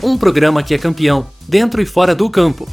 Um programa que é campeão, dentro e fora do campo.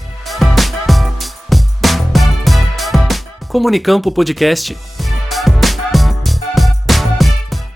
Comunicampo Podcast.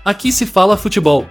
Aqui se fala futebol.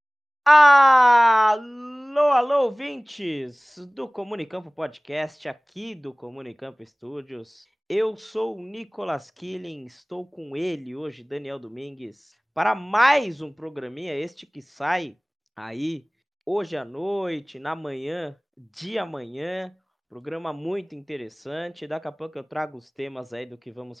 Alô, alô, ouvintes do Comunicampo Podcast, aqui do Comunicampo Studios. Eu sou o Nicolas Killing, estou com ele hoje, Daniel Domingues, para mais um programinha, este que sai aí hoje à noite, na manhã, de amanhã. Programa muito interessante. Daqui a pouco eu trago os temas aí do que vamos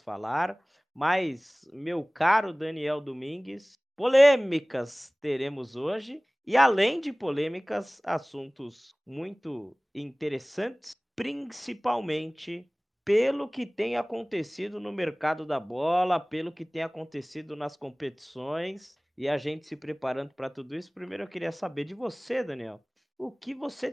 falar. Mas, meu caro Daniel Domingues, polêmicas teremos hoje. E além de polêmicas, assuntos muito interessantes, principalmente pelo que tem acontecido no mercado da bola, pelo que tem acontecido nas competições e a gente se preparando para tudo isso. Primeiro eu queria saber de você, Daniel, o que você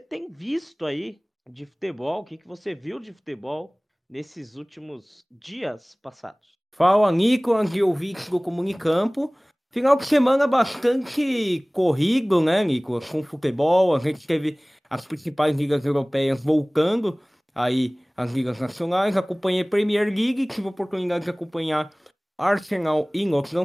tem visto aí de futebol, o que, que você viu de futebol nesses últimos dias passados? Fala, Nico, aqui ouvi do Comunicampo. Final de semana bastante corrido, né, Nico? Com futebol, a gente teve as principais ligas europeias voltando, aí as ligas nacionais. Acompanhei Premier League, tive a oportunidade de acompanhar Arsenal e Nottingham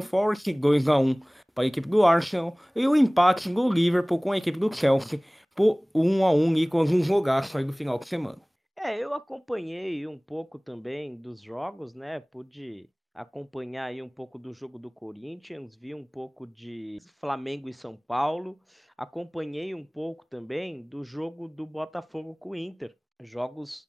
Forest, 2 a 1 para a equipe do Arsenal, e o empate do Liverpool com a equipe do Chelsea por 1 a 1 e com um jogaço aí do final de semana. É, eu acompanhei um pouco também dos jogos, né? Pude acompanhar aí um pouco do jogo do Corinthians, vi um pouco de Flamengo e São Paulo, acompanhei um pouco também do jogo do Botafogo com o Inter. Jogos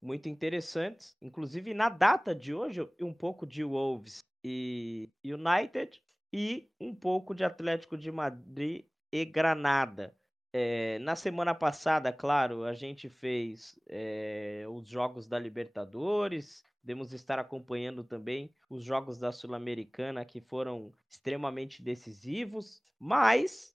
muito interessantes, inclusive na data de hoje, um pouco de Wolves e United e um pouco de Atlético de Madrid e Granada. É, na semana passada, claro, a gente fez é, os jogos da Libertadores, podemos estar acompanhando também os jogos da Sul-Americana que foram extremamente decisivos, mas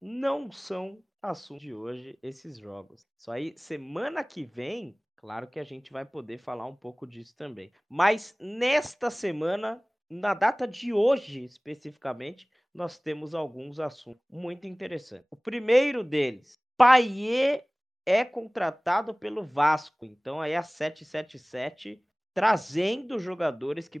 não são assunto de hoje esses jogos. Só aí semana que vem, claro que a gente vai poder falar um pouco disso também. Mas nesta semana na data de hoje, especificamente, nós temos alguns assuntos muito interessantes. O primeiro deles, Paier é contratado pelo Vasco. Então aí a 777 trazendo jogadores que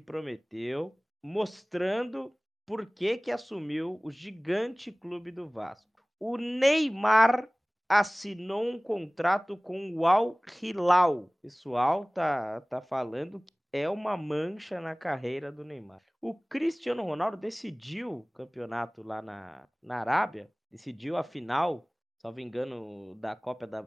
prometeu, mostrando por que que assumiu o gigante clube do Vasco. O Neymar assinou um contrato com o Al Hilal. Pessoal tá tá falando que é uma mancha na carreira do Neymar. O Cristiano Ronaldo decidiu o campeonato lá na, na Arábia, decidiu a final, salvo engano, da Copa da,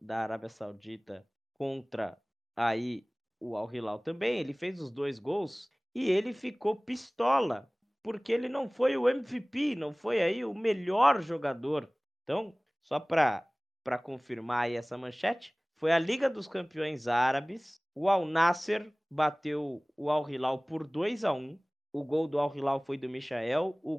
da Arábia Saudita contra aí o Al Hilal também. Ele fez os dois gols e ele ficou pistola, porque ele não foi o MVP, não foi aí o melhor jogador. Então, só para para confirmar essa manchete, foi a Liga dos Campeões Árabes. O Al Nasser bateu o Al Hilal por 2 a 1. O gol do Al Hilal foi do Michael, o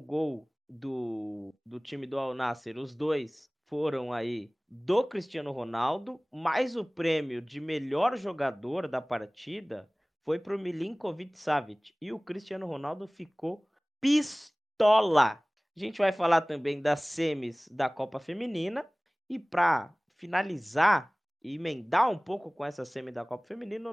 gol do, do time do Al Nasser, os dois foram aí do Cristiano Ronaldo, mais o prêmio de melhor jogador da partida foi pro Milinkovic Savic e o Cristiano Ronaldo ficou pistola. A gente vai falar também das semis da Copa Feminina e para finalizar e emendar um pouco com essa semi da Copa Feminina o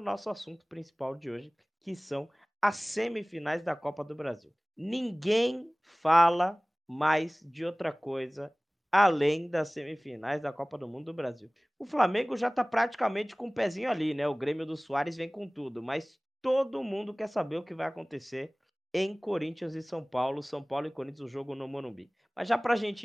nosso assunto principal de hoje, que são as semifinais da Copa do Brasil. Ninguém fala mais de outra coisa além das semifinais da Copa do Mundo do Brasil. O Flamengo já está praticamente com o um pezinho ali, né? O Grêmio do Soares vem com tudo, mas todo mundo quer saber o que vai acontecer em Corinthians e São Paulo, São Paulo e Corinthians, o jogo no Morumbi. Mas já para a gente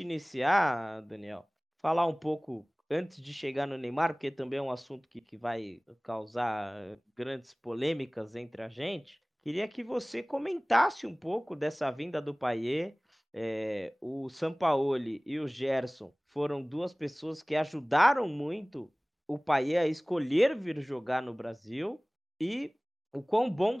iniciar, Daniel, falar um pouco antes de chegar no Neymar, porque também é um assunto que, que vai causar grandes polêmicas entre a gente, queria que você comentasse um pouco dessa vinda do Paier. É, o Sampaoli e o Gerson foram duas pessoas que ajudaram muito o Paier a escolher vir jogar no Brasil e o quão bom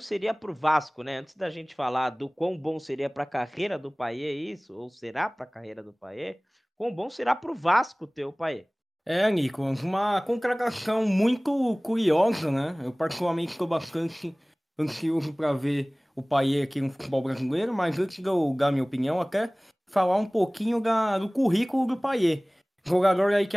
seria para o Vasco, né? Antes da gente falar do quão bom seria para a carreira do Paier isso, ou será para a carreira do Paier, quão bom será para o Vasco ter o Paier. É, Nicolas, uma contratação muito curiosa, né? Eu particularmente estou bastante ansioso para ver o Paier aqui no futebol brasileiro, mas antes de eu dar minha opinião, até falar um pouquinho da, do currículo do Paier. Jogador aí que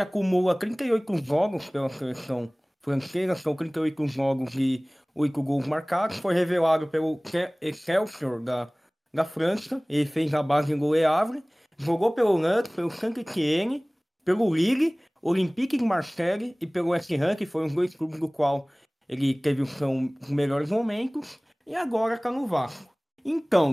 acumula 38 jogos pela seleção francesa, são 38 jogos e 8 gols marcados. Foi revelado pelo Excelsior da, da França. Ele fez a base em goleável. Jogou pelo Nantes, pelo Saint-Étienne, pelo Lille, Olympique de Marseille e pelo West Ham, que foram os dois clubes do qual ele teve os seus melhores momentos. E agora está no Vasco. Então,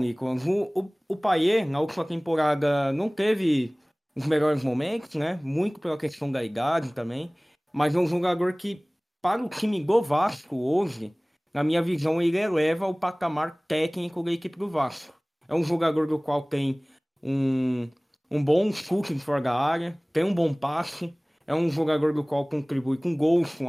Nicolas, o, o, o Paier, na última temporada, não teve os melhores momentos, né? Muito pela questão da idade também. Mas é um jogador que, para o time do Vasco hoje, na minha visão, ele eleva o patamar técnico da equipe do Vasco. É um jogador do qual tem um, um bom chute fora da área, tem um bom passe, é um jogador do qual contribui com gols, com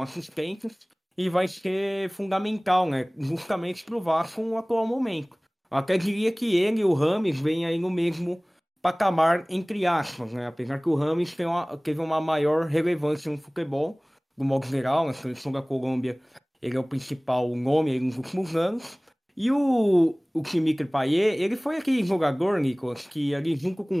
assistências, e vai ser fundamental, né? Justamente para o Vasco no atual momento. Até diria que ele e o Rames vêm aí no mesmo patamar, entre aspas, né? Apesar que o Rames uma, teve uma maior relevância no futebol, do modo geral, na seleção da Colômbia, ele é o principal nome nos últimos anos. E o, o Dimitri Payet, ele foi aquele jogador, Nicolas, que ali junto com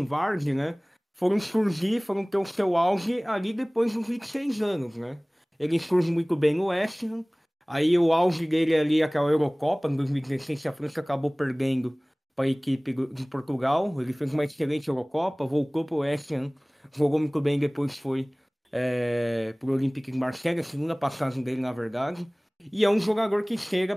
o Vardy, né, foram surgir, foram ter o seu auge ali depois dos 26 anos, né? Ele surge muito bem no West Ham, aí o auge dele ali, aquela Eurocopa, em 2016, a França acabou perdendo para a equipe de Portugal, ele fez uma excelente Eurocopa, voltou para o West Ham, jogou muito bem, depois foi é, para o Olympique de Marseille, a segunda passagem dele, na verdade, e é um jogador que chega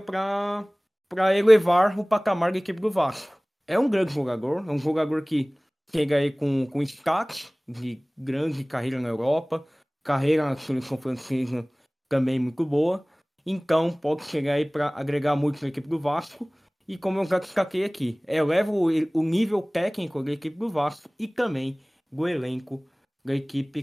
para elevar o patamar da equipe do Vasco. É um grande jogador, é um jogador que chega aí com, com status de grande carreira na Europa, carreira na seleção francesa também muito boa, então pode chegar aí para agregar muito na equipe do Vasco. E como eu já destaquei aqui, eleva o, o nível técnico da equipe do Vasco e também do elenco da equipe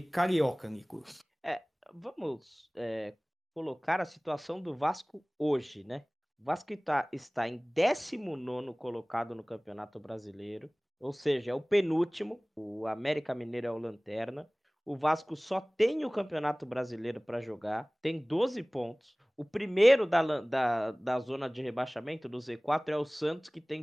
carioca, Nicolas. É, vamos é, colocar a situação do Vasco hoje, né? O Vasco está, está em 19 colocado no Campeonato Brasileiro, ou seja, é o penúltimo. O América Mineiro é o lanterna. O Vasco só tem o Campeonato Brasileiro para jogar, tem 12 pontos. O primeiro da, da, da zona de rebaixamento, do Z4, é o Santos, que tem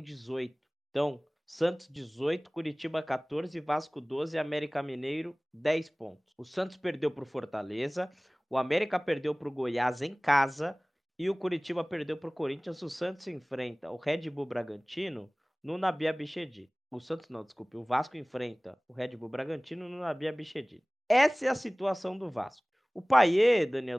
18. Então, Santos 18, Curitiba 14, Vasco 12, América Mineiro 10 pontos. O Santos perdeu para o Fortaleza, o América perdeu para o Goiás em casa, e o Curitiba perdeu para o Corinthians. O Santos enfrenta o Red Bull Bragantino no Nabi Abichedi. O Santos não, desculpe. O Vasco enfrenta o Red Bull Bragantino no Nabi Abichedi. Essa é a situação do Vasco. O Paier, Daniel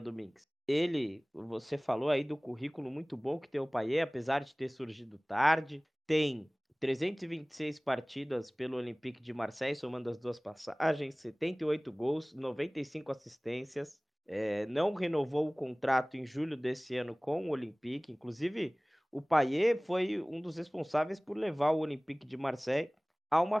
Domingues, ele, você falou aí do currículo muito bom que tem o Paier, apesar de ter surgido tarde, tem 326 partidas pelo Olympique de Marseille, somando as duas passagens, 78 gols, 95 assistências, é, não renovou o contrato em julho desse ano com o Olympique. Inclusive, o Payet foi um dos responsáveis por levar o Olympique de Marseille a uma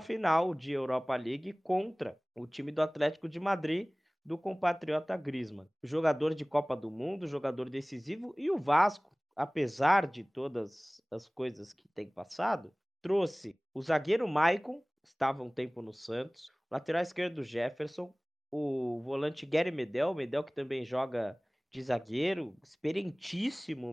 final de Europa League contra o time do Atlético de Madrid do compatriota Griezmann. Jogador de Copa do Mundo, jogador decisivo e o Vasco, apesar de todas as coisas que tem passado, trouxe o zagueiro Maicon, estava um tempo no Santos, lateral esquerdo Jefferson, o volante Gary Medel, Medel que também joga de zagueiro, experientíssimo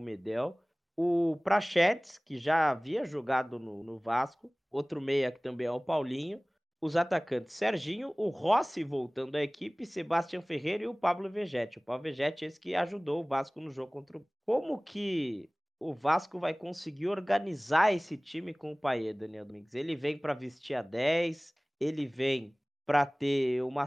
Medel. O Prachetes, que já havia jogado no, no Vasco, outro meia que também é o Paulinho. Os atacantes Serginho, o Rossi voltando à equipe, Sebastião Ferreira e o Pablo Vegetti. O Pablo Vegetti é esse que ajudou o Vasco no jogo contra o... Como que o Vasco vai conseguir organizar esse time com o Paê, Daniel Domingues? Ele vem para vestir a 10, ele vem para ter uma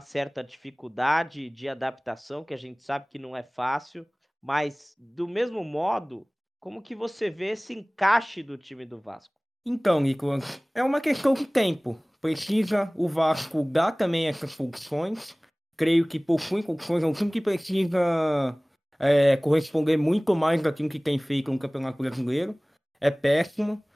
certa dificuldade de adaptação, que a gente sabe que não é fácil, mas do mesmo modo, como que você vê esse encaixe do time do Vasco? Então, Nicolas, é uma questão de tempo. Precisa o Vasco dar também essas funções. Creio que possui funções, é um time que precisa é, corresponder muito mais daquilo que tem feito no Campeonato Brasileiro. É péssimo.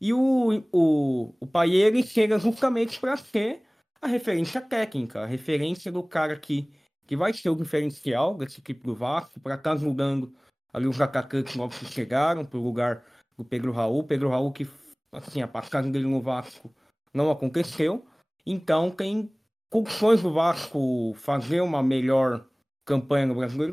E o, o, o Paier chega justamente para ser a referência técnica, a referência do cara que, que vai ser o diferencial desse equipe do Vasco, para estar tá ajudando ali os atacantes novos que chegaram, para o lugar do Pedro Raul. Pedro Raul que, assim, a passagem dele no Vasco não aconteceu. Então tem condições do Vasco fazer uma melhor campanha no brasileiro?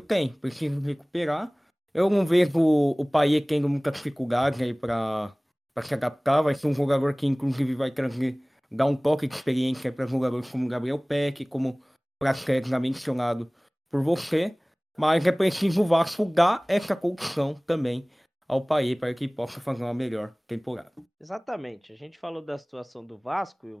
Tem, precisa recuperar. Eu não vejo o Paier tendo muita dificuldade aí para se adaptar. Vai ser um jogador que, inclusive, vai trazer, dar um toque de experiência para jogadores como Gabriel Peck, como Praxedes, já mencionado por você. Mas é preciso o Vasco dar essa condição também ao Paier para que possa fazer uma melhor temporada. Exatamente. A gente falou da situação do Vasco e o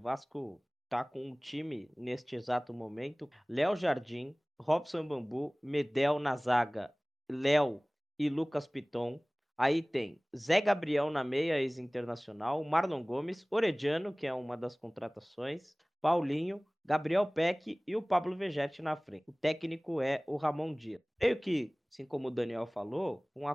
Vasco tá com um time neste exato momento. Léo Jardim, Robson Bambu, Medel na zaga, Léo e Lucas Piton. Aí tem Zé Gabriel na meia, ex-internacional, Marlon Gomes, Orediano, que é uma das contratações, Paulinho, Gabriel Peck e o Pablo Vegete na frente. O técnico é o Ramon Dias. Creio que, assim como o Daniel falou, com a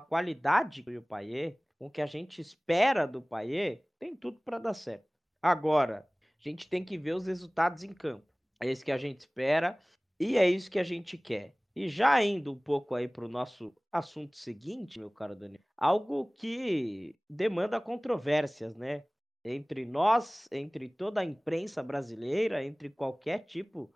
qualidade do Paier, com o que a gente espera do Paier, tem tudo para dar certo. Agora, a gente tem que ver os resultados em campo. É isso que a gente espera e é isso que a gente quer. E já indo um pouco aí para o nosso assunto seguinte, meu caro Daniel, algo que demanda controvérsias, né? Entre nós, entre toda a imprensa brasileira, entre qualquer tipo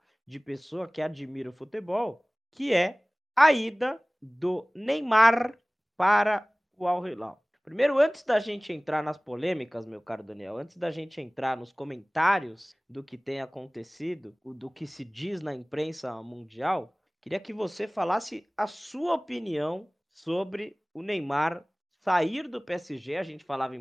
de pessoa que admira o futebol, que é a ida do Neymar para o Al Hilal. Primeiro, antes da gente entrar nas polêmicas, meu caro Daniel, antes da gente entrar nos comentários do que tem acontecido, do que se diz na imprensa mundial, queria que você falasse a sua opinião sobre o Neymar sair do PSG, a gente falava em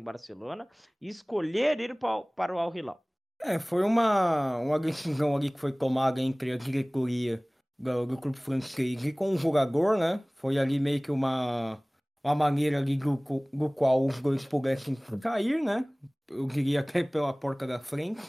Barcelona, e escolher ir para o Al Hilal. É, foi uma, uma decisão ali que foi tomada entre a diretoria do, do clube francês e com o jogador, né? Foi ali meio que uma uma maneira ali do, do qual os dois pudessem cair, né? Eu diria até pela porta da frente.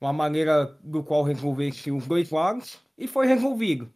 Uma maneira do qual resolvesse os dois lados e foi resolvido.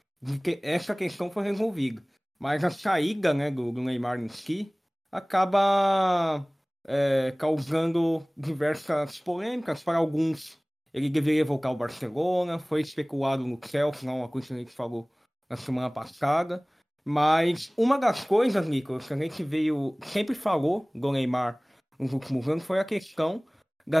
Que essa questão foi resolvida. Mas a saída né, do, do Neymar em si acaba é, causando diversas polêmicas para alguns. Ele deveria voltar ao Barcelona, foi especulado no Chelsea, uma coisa que a gente falou na semana passada. Mas uma das coisas, Nicolas, que a gente veio, sempre falou do Neymar nos últimos anos foi a questão da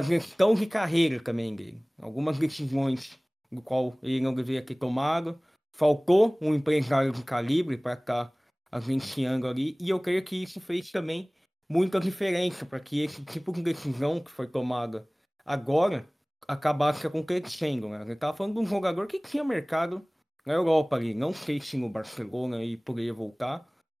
gestão de carreira também dele. Algumas decisões do qual ele não deveria ter tomado. Faltou um empresário de calibre para estar agenciando ali. E eu creio que isso fez também muita diferença para que esse tipo de decisão que foi tomada agora acabasse acontecendo. Né? A gente estava falando de um jogador que tinha mercado na Europa ali. Não sei se no Barcelona e poderia voltar.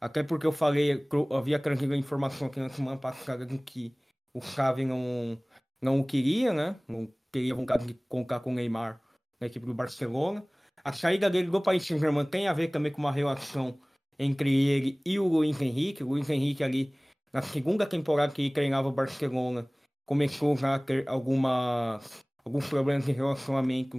Até porque eu falei, eu havia trazido a informação aqui na semana passada de que o Xavi não, não o queria, né? Não teria vontade de contar com o Neymar na equipe do Barcelona. A saída dele do Paris Saint-Germain tem a ver também com uma relação entre ele e o Luiz Henrique. O Luiz Henrique ali, na segunda temporada que treinava o Barcelona, começou já a ter algumas, alguns problemas de relacionamento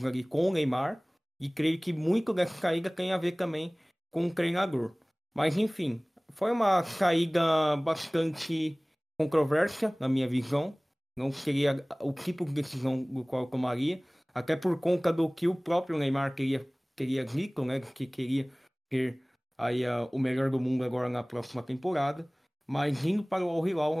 ali com o Neymar. E creio que muito dessa saída tem a ver também com o treinador. Mas enfim, foi uma saída bastante controversa, na minha visão. Não seria o tipo de decisão do qual eu tomaria, até por conta do que o próprio Neymar queria, queria dito, né? Que queria ter aí uh, o melhor do mundo agora na próxima temporada. Mas indo para o Al Hilal é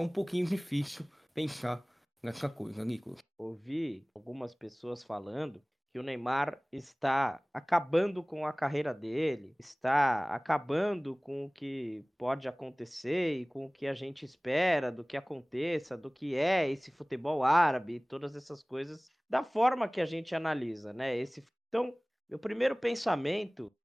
um pouquinho difícil pensar nessa coisa, Nicolas. Ouvi algumas pessoas falando que o Neymar está acabando com a carreira dele, está acabando com o que pode acontecer e com o que a gente espera do que aconteça, do que é esse futebol árabe, todas essas coisas, da forma que a gente analisa, né? Esse Então, meu primeiro pensamento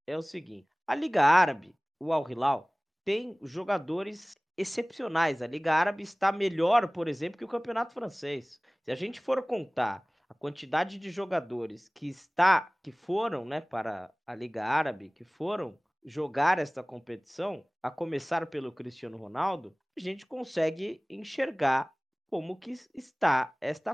é o seguinte: a Liga Árabe, o Al Hilal, tem jogadores excepcionais. A Liga Árabe está melhor, por exemplo, que o Campeonato Francês. Se a gente for contar a quantidade de jogadores que está, que foram, né, para a Liga Árabe, que foram jogar esta competição, a começar pelo Cristiano Ronaldo, a gente consegue enxergar como que está esta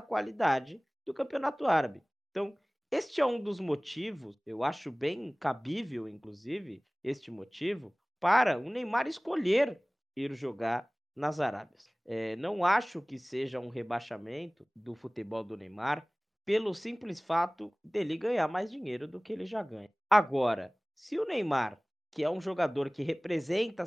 qualidade do Campeonato Árabe. Então, este é um dos motivos, eu acho bem cabível, inclusive, este motivo, para o Neymar escolher ir jogar nas Arábias. É, não acho que seja um rebaixamento do futebol do Neymar pelo simples fato dele ganhar mais dinheiro do que ele já ganha. Agora, se o Neymar, que é um jogador que representa a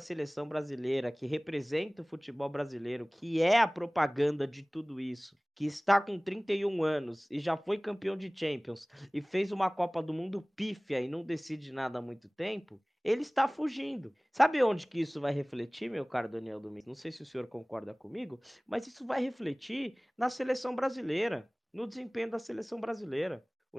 seleção brasileira, que representa o futebol brasileiro, que é a propaganda de tudo isso, que está com 31 anos e já foi campeão de Champions e fez uma Copa do Mundo pífia e não decide nada há muito tempo, ele está fugindo. Sabe onde que isso vai refletir, meu caro Daniel Domingos? Não sei se o senhor concorda comigo, mas isso vai refletir na seleção brasileira, no desempenho da seleção brasileira. O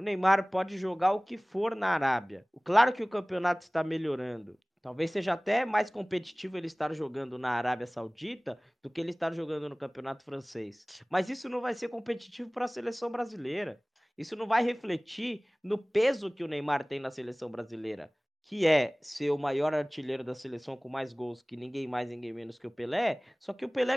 Neymar pode jogar o que for na Arábia. Claro que o campeonato está melhorando. Talvez seja até mais competitivo ele estar jogando na Arábia Saudita do que ele estar jogando no campeonato francês. Mas isso não vai ser competitivo para a seleção brasileira. Isso não vai refletir no peso que o Neymar tem na seleção brasileira que é ser o maior artilheiro da seleção com mais gols que ninguém mais, ninguém menos que o Pelé, só que o Pelé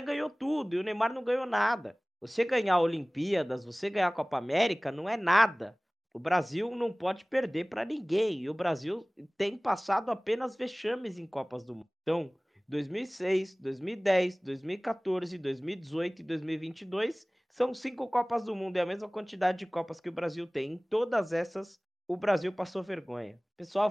ganhou tudo e o Neymar não ganhou nada. Você ganhar Olimpíadas, você ganhar Copa América não é nada. O Brasil não pode perder para ninguém e o Brasil tem passado apenas vexames em Copas do Mundo. Então, 2006, 2010, 2014, 2018 e 2022 são cinco Copas do Mundo, é a mesma quantidade de Copas que o Brasil tem. Em todas essas, o Brasil passou vergonha. O pessoal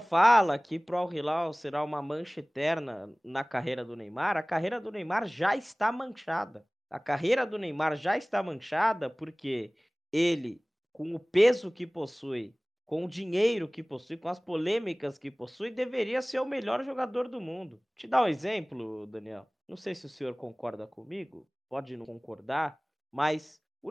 fala que Pro Al Hilal será uma mancha eterna na carreira do Neymar. A carreira do Neymar já está manchada. A carreira do Neymar já está manchada porque ele, com o peso que possui, com o dinheiro que possui, com as polêmicas que possui, deveria ser o melhor jogador do mundo. Te dar um exemplo, Daniel. Não sei se o senhor concorda comigo, pode não concordar, mas o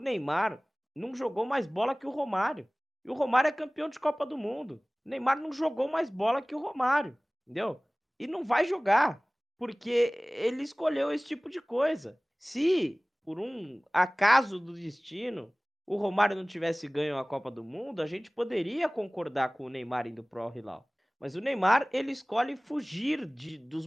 Neymar não jogou mais bola que o Romário. E o Romário é campeão de Copa do Mundo. O Neymar não jogou mais bola que o Romário, entendeu? E não vai jogar, porque ele escolheu esse tipo de coisa. Se, por um acaso do destino, o Romário não tivesse ganho a Copa do Mundo, a gente poderia concordar com o Neymar indo pro Al Hilal. Mas o Neymar, ele escolhe fugir de, dos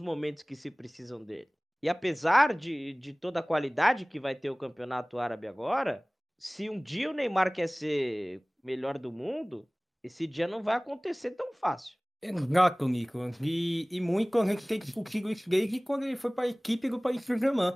momentos que se precisam dele. E apesar de, de toda a qualidade que vai ter o campeonato árabe agora, se um dia o Neymar quer ser melhor do mundo, esse dia não vai acontecer tão fácil. Exato, Nico. E, e muito a gente tem discutido isso desde quando ele foi para a equipe do Paris Saint-Germain.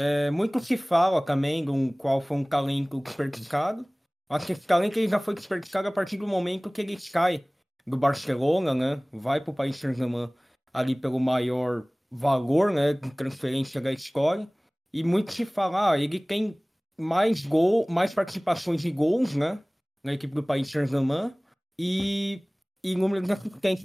É, muito se fala também do qual foi um talento desperdiçado. Acho que esse talento ele já foi desperdiçado a partir do momento que ele sai do Barcelona, né? Vai para o Paris Saint-Germain ali pelo maior valor, né? De transferência da história. E muito se fala, ah, ele tem mais gol, mais participações de gols, né? na equipe do país Saint-Germain e, e número de assistentes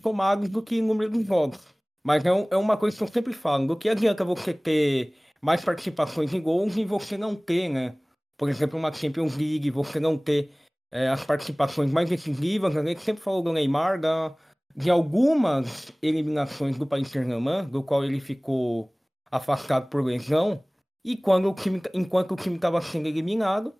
tomados do que número de jogos. Mas é, um, é uma coisa que eu sempre falo, do que adianta você ter mais participações em gols e você não ter, né? Por exemplo, uma Champions League, você não ter é, as participações mais decisivas, a gente sempre falou do Neymar, da, de algumas eliminações do Paris Saint-Germain, do qual ele ficou afastado por lesão, e quando o time, enquanto o time estava sendo eliminado,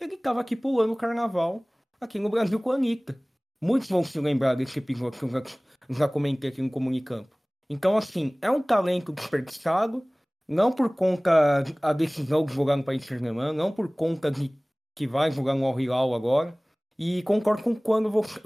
ele estava aqui pulando o carnaval aqui no Brasil com a Anitta. Muitos vão se lembrar desse episódio que eu já, já comentei aqui no Comunicampo. Então, assim, é um talento desperdiçado, não por conta da decisão de jogar no país Saint-Germain, não por conta de que vai jogar no Al Hilal agora. E concordo com quando você,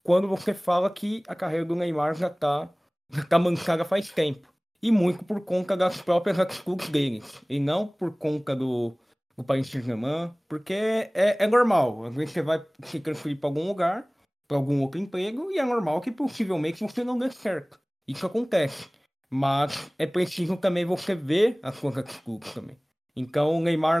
quando você fala que a carreira do Neymar já está já tá manchada faz tempo. E muito por conta das próprias atitudes deles. E não por conta do, o Paris Saint-Germain, porque é, é normal. Às vezes você vai se transferir para algum lugar, para algum outro emprego, e é normal que possivelmente você não dê certo. Isso acontece. Mas é preciso também você ver as suas atitudes também. Então, o Neymar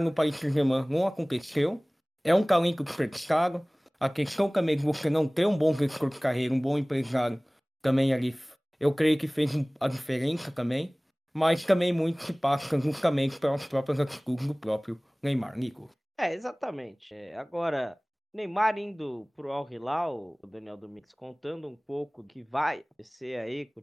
no Paris Saint-Germain não aconteceu. É um talento desperdiçado. A questão também de você não ter um bom gestor de carreira, um bom empresário, também ali, eu creio que fez a diferença também. Mas também muito se passa justamente pelas próprias atitudes do próprio Neymar, Nico. É, exatamente. Agora, Neymar indo pro Al Hilal, o Daniel Domingues contando um pouco que vai acontecer aí com o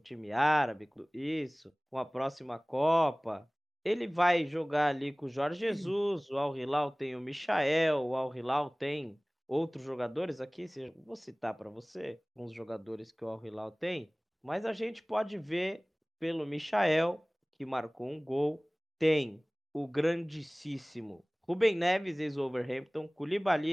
time árabe, com isso, com a próxima Copa. Ele vai jogar ali com o Jorge Jesus, o Al Hilal tem o Michael, o Al Hilal tem outros jogadores aqui, vou citar para você alguns jogadores que o Al Hilal tem, mas a gente pode ver pelo Michael, que marcou um gol, tem o grandíssimo Ruben Neves, ex-Overhampton, Koulibaly,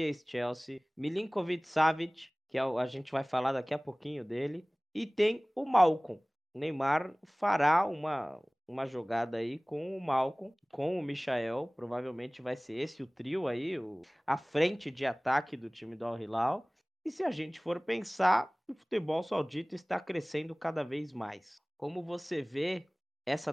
ex-Chelsea, Milinkovic Savic, que é a gente vai falar daqui a pouquinho dele, e tem o Malcom. O Neymar fará uma, uma jogada aí com o Malcom, com o Michael, provavelmente vai ser esse o trio aí, o, a frente de ataque do time do Al Hilal. E se a gente for pensar, o futebol saudita está crescendo cada vez mais. Como você vê, essa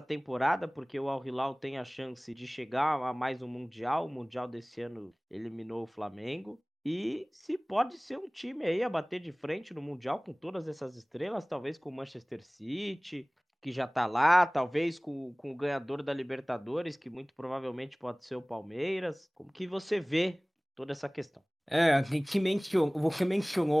temporada, porque o Al Hilal tem a chance de chegar a mais um Mundial. O Mundial desse ano eliminou o Flamengo. E se pode ser um time aí a bater de frente no Mundial com todas essas estrelas, talvez com o Manchester City, que já tá lá, talvez com, com o ganhador da Libertadores, que muito provavelmente pode ser o Palmeiras. Como que você vê toda essa questão? É, mencionou, você mencionou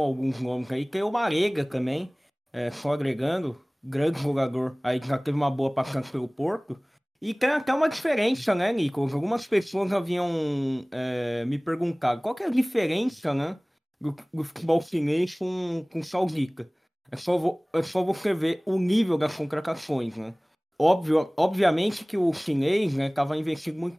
alguns nomes aí, tem o Marega também, é, só agregando, grande jogador, aí já teve uma boa passagem pelo Porto. E tem até uma diferença, né, Nicolas? Algumas pessoas haviam é, me perguntado qual que é a diferença, né, do, do futebol chinês com, com Saudita. É só, é só você ver o nível das contratações, né? Óbvio, obviamente que o chinês estava né, investindo muito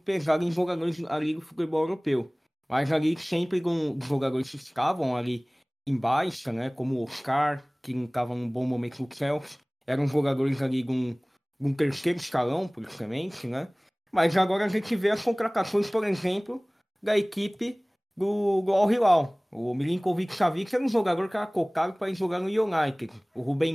pesado em jogadores ali do futebol europeu. Mas ali sempre com jogadores que estavam ali em baixa, né? Como o Oscar, que não estava num bom momento no Chelsea. Eram jogadores ali com um terceiro escalão, praticamente, né? Mas agora a gente vê as contratações, por exemplo, da equipe do, do Al Hilal. O Milinkovic Savic era um jogador que era cocado para jogar no United. O Rubem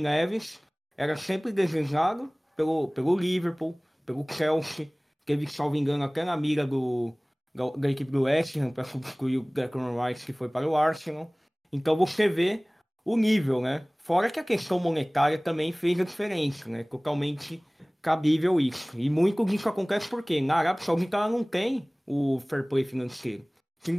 Neves era sempre desejado pelo, pelo Liverpool, pelo Chelsea. Teve, salvo engano, até na mira do, da, da equipe do West Ham para substituir o Declan Rice, que foi para o Arsenal. Então você vê o nível, né? Fora que a questão monetária também fez a diferença, né? Totalmente cabível isso. E muito disso acontece porque na Arábia Saudita ela não tem o fair play financeiro. Se não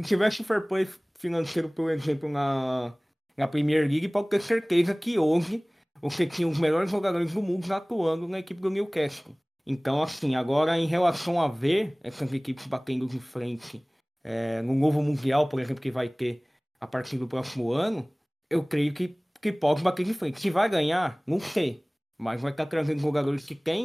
tivesse fair play financeiro, por exemplo, na, na Premier League, pode ter certeza que hoje você tinha os melhores jogadores do mundo atuando na equipe do Newcastle. Então, assim, agora em relação a ver essas equipes batendo de frente é, no novo Mundial, por exemplo, que vai ter a partir do próximo ano, eu creio que, que pode bater de frente. Se vai ganhar, não sei. Mas vai estar trazendo jogadores que têm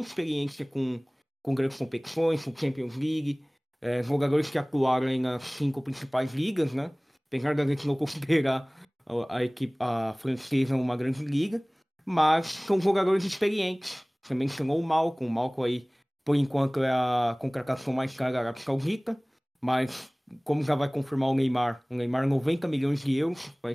experiência com, com grandes competições, com Champions League, é, jogadores que atuaram aí nas cinco principais ligas, né? Apesar da gente não considerar a, a equipe a francesa uma grande liga, mas são jogadores experientes. Você mencionou o Malcom, o Malcom aí, por enquanto, é a contratação mais cara da Arábia Saudita, mas como já vai confirmar o Neymar, o Neymar 90 milhões de euros, vai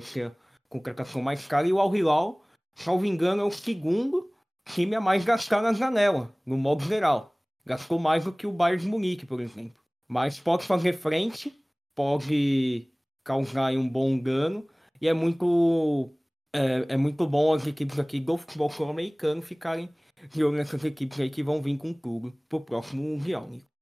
ser contratação mais cara, e o Al Hilal, salvo engano, é o segundo time a mais gastar na janela, no modo geral. Gastou mais do que o Bayern de Munique, por exemplo. Mas pode fazer frente, pode causar um bom dano. E é muito, é, é muito bom as equipes aqui do futebol sul-americano ficarem de olho nessas equipes aí que vão vir com tudo pro próximo Mundial.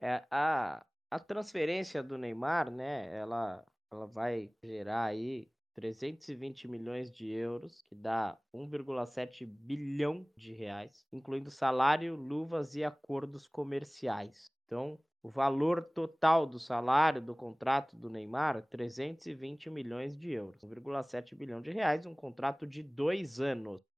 É, a, a transferência do Neymar, né, ela, ela vai gerar aí 320 milhões de euros, que dá 1,7 bilhão de reais, incluindo salário, luvas e acordos comerciais. Então, o valor total do salário do contrato do Neymar, 320 milhões de euros, 1,7 bilhão de reais, um contrato de dois anos.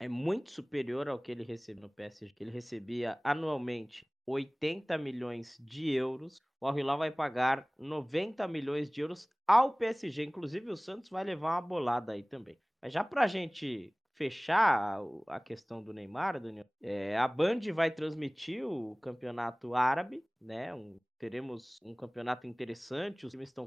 É muito superior ao que ele recebe no PSG, que ele recebia anualmente 80 milhões de euros. O Hilal vai pagar 90 milhões de euros ao PSG. Inclusive, o Santos vai levar uma bolada aí também. Mas já para a gente fechar a questão do Neymar, Daniel, é, a Band vai transmitir o campeonato árabe, né? Um, teremos um campeonato interessante, os times estão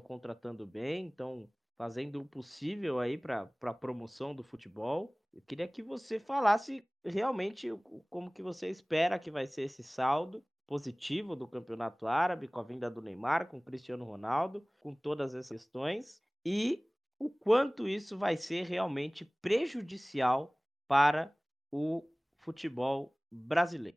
contratando bem, estão fazendo o possível aí para a promoção do futebol. Eu queria que você falasse realmente como que você espera que vai ser esse saldo positivo do campeonato árabe, com a vinda do Neymar, com Cristiano Ronaldo, com todas essas questões, e o quanto isso vai ser realmente prejudicial para o futebol brasileiro.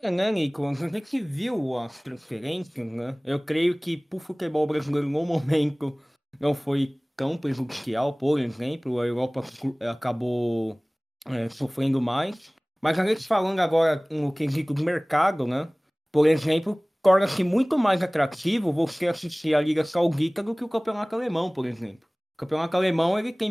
É, né, Nicolas? A gente viu as transferências, né? Eu creio que para o futebol brasileiro, no momento, não foi tão prejudicial, por exemplo, a Europa acabou é, sofrendo mais. Mas a gente falando agora no quesito do mercado, né? Por exemplo, torna-se muito mais atrativo você assistir a Liga Saudita do que o Campeonato Alemão, por exemplo. O Campeonato Alemão ele tem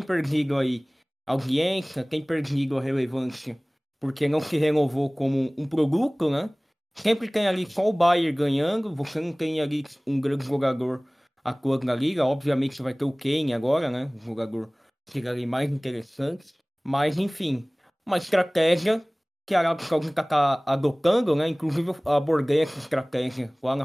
perdido aí audiência, tem perdido a relevância, porque não se renovou como um produto, né? Sempre tem ali só o Bayern ganhando, você não tem ali um grande jogador atuando na liga. Obviamente você vai ter o Kane agora, né? Um jogador que ali mais interessante. Mas, enfim, uma estratégia que a Arábia Saudita está adotando, né? Inclusive eu abordei essa estratégia lá na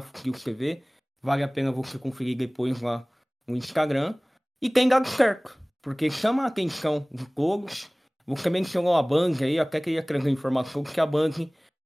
TV. Vale a pena você conferir depois lá no Instagram. E tem dado certo, porque chama a atenção de todos. Você mencionou a Band aí, até queria trazer informação que a Band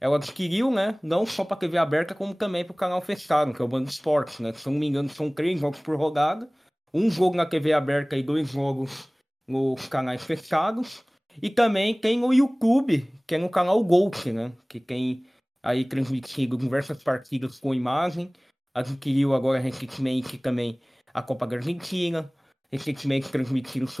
ela adquiriu, né? Não só para TV aberta, como também para o canal fechado, que é o Band Esportes, né? Se não me engano, são três jogos por rodada. Um jogo na TV aberta e dois jogos nos canais fechados. E também tem o YouTube, que é no canal Golf, né? Que tem aí transmitido diversas partidas com imagem. Adquiriu agora recentemente também a Copa da Argentina. Recentemente transmitiram, se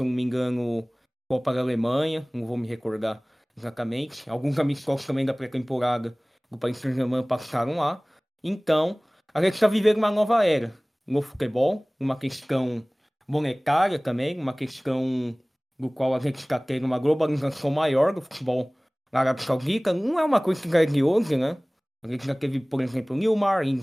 eu não me engano, Copa da Alemanha, não vou me recordar exatamente. Alguns amistosos também da pré-temporada do Paris Saint-Germain passaram lá. Então, a gente está vivendo uma nova era no futebol, uma questão monetária também, uma questão do qual a gente está tendo uma globalização maior do futebol na Arábia Saudita. Não é uma coisa que é de hoje, né? A gente já teve, por exemplo, o Nilmar indo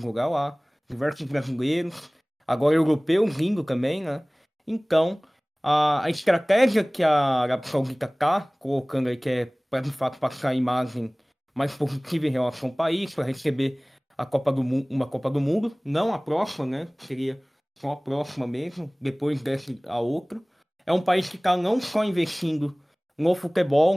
jogar lá, diversos brasileiros, agora europeus indo também, né? Então, a, a estratégia que a Arábia Saudita está colocando aí, que é para de fato passar a imagem mais positiva em relação ao país, para receber a Copa do uma Copa do Mundo, não a próxima, né? Seria só a próxima mesmo, depois desce a outra. É um país que está não só investindo no futebol,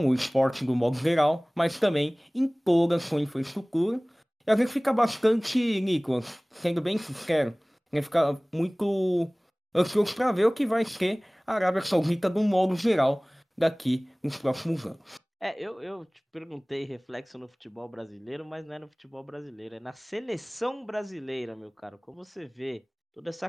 no esporte do modo geral, mas também em toda a sua infraestrutura. E a gente fica bastante, Nicolas, sendo bem sincero, a gente fica muito ansioso para ver o que vai ser a Arábia Saudita do modo geral daqui nos próximos anos. É, eu, eu te perguntei reflexo no futebol brasileiro, mas não é no futebol brasileiro, é na seleção brasileira, meu caro. Como você vê toda essa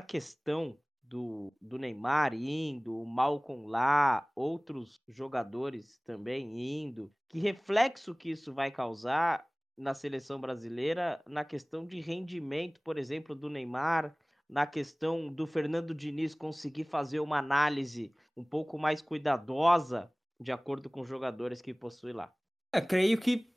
questão do, do Neymar indo, o Malcom lá, outros jogadores também indo, que reflexo que isso vai causar na seleção brasileira na questão de rendimento, por exemplo, do Neymar, na questão do Fernando Diniz conseguir fazer uma análise um pouco mais cuidadosa de acordo com os jogadores que possui lá. É, creio que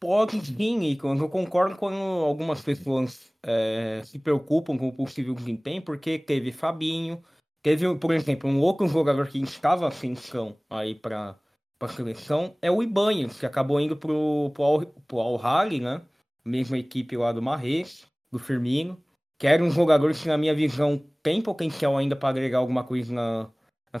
pode sim, e eu concordo com algumas pessoas é, se preocupam com o possível desempenho, porque teve Fabinho, teve, por exemplo, um outro jogador que estava ascensão aí para a seleção, é o Ibanez, que acabou indo pro, pro, pro Al-Hali, né? Mesma equipe lá do Marres, do Firmino, que era um jogador que, na minha visão, tem potencial ainda para agregar alguma coisa na, na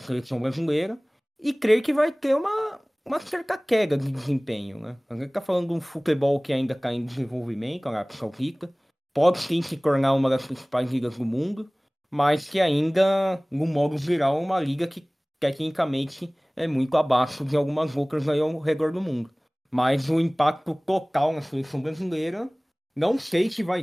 seleção brasileira. E creio que vai ter uma, uma certa queda de desempenho, né? A gente está falando de um futebol que ainda está em desenvolvimento, a Arábia Saudita. Pode sim se tornar uma das principais ligas do mundo, mas que ainda, no modo geral, é uma liga que tecnicamente é muito abaixo de algumas outras aí ao redor do mundo. Mas o impacto total na seleção brasileira, não sei se vai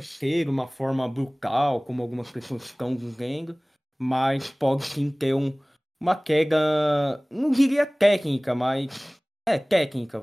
ser uma forma brutal, como algumas pessoas estão dizendo, mas pode sim ter um, uma queda, não diria técnica, mas é técnica,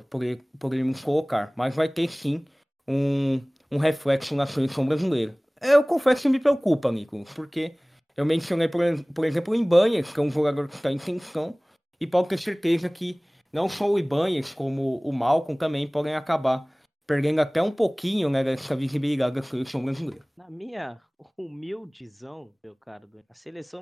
poderíamos colocar, mas vai ter sim um, um reflexo na seleção brasileira. Eu confesso que me preocupa, Nico, porque eu mencionei, por, por exemplo, o Ibanez, que é um jogador que está em tensão, e pode ter certeza que não só o Ibanez, como o Malcolm também podem acabar perdendo até um pouquinho né, dessa visibilidade da seleção brasileira. Na minha humildezão, meu caro, a seleção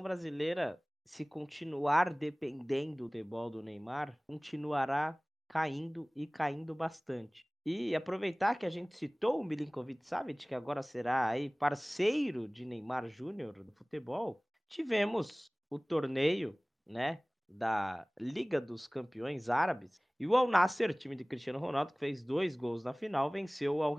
brasileira se continuar dependendo do futebol do Neymar, continuará caindo e caindo bastante. E aproveitar que a gente citou o Milinkovic Savic, que agora será aí parceiro de Neymar Júnior no futebol, tivemos o torneio, né, da Liga dos Campeões Árabes, e o Al Nasser, time de Cristiano Ronaldo, que fez dois gols na final, venceu o Al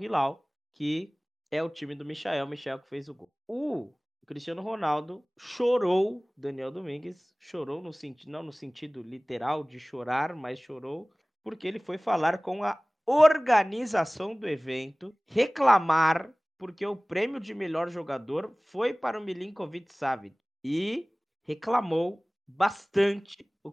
Hilal, que é o time do Michael, Michael que fez o gol. O Cristiano Ronaldo chorou, Daniel Domingues chorou no sentido, não no sentido literal de chorar, mas chorou porque ele foi falar com a organização do evento, reclamar porque o prêmio de melhor jogador foi para o Milinkovic Savic e reclamou bastante o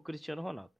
Cristiano Ronaldo.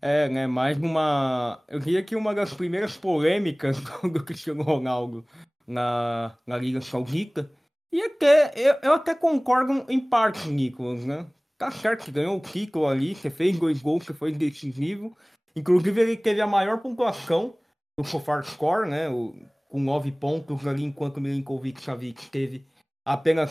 É, né? Mais uma. Eu diria que uma das primeiras polêmicas do Cristiano Ronaldo na, na Liga Saudita e até, eu, eu até concordo em parte, Nicolas, né? Tá certo que ganhou o título ali, você fez dois gols, você foi decisivo. Inclusive, ele teve a maior pontuação do Sofar Score, né? O, com nove pontos ali, enquanto o Milinkovic Savic teve apenas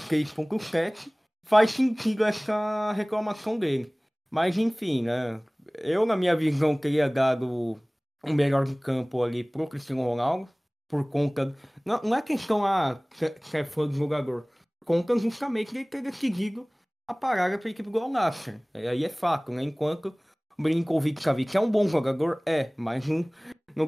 6.7. Faz sentido essa reclamação dele. Mas, enfim, né? Eu, na minha visão, teria dado o melhor de campo ali pro Cristiano Ronaldo por conta. Não, não é questão a ah, se é fã do jogador. Conta justamente de ter decidido a parada para a equipe do Al Nasser. Aí é fato, né? Enquanto o Milinkovic Savic é um bom jogador, é, mas não, não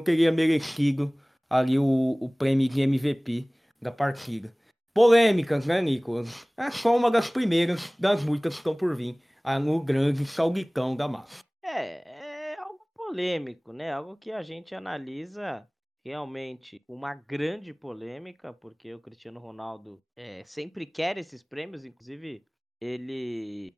teria merecido ali o, o prêmio de MVP da partida. Polêmicas, né, Nicolas? É só uma das primeiras das muitas que estão por vir no grande salguitão da massa. É, é algo polêmico, né? Algo que a gente analisa realmente uma grande polêmica, porque o Cristiano Ronaldo é, sempre quer esses prêmios, inclusive ele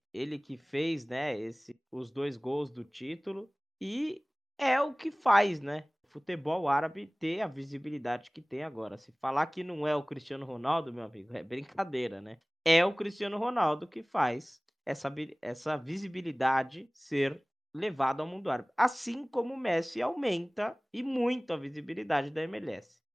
ele que fez, né, esse, os dois gols do título e é o que faz, né? Futebol árabe ter a visibilidade que tem agora. Se falar que não é o Cristiano Ronaldo, meu amigo, é brincadeira, né? É o Cristiano Ronaldo que faz essa, essa visibilidade ser levado ao mundo árabe. Assim como o Messi aumenta e muito a visibilidade da MLS.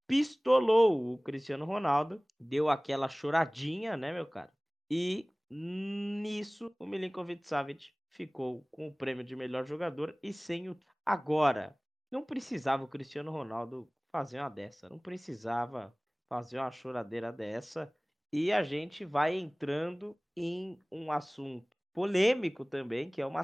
Pistolou o Cristiano Ronaldo, deu aquela choradinha, né, meu cara? E nisso o Milinkovic Savic ficou com o prêmio de melhor jogador e sem o agora. Não precisava o Cristiano Ronaldo fazer uma dessa, não precisava fazer uma choradeira dessa. E a gente vai entrando em um assunto polêmico também, que é uma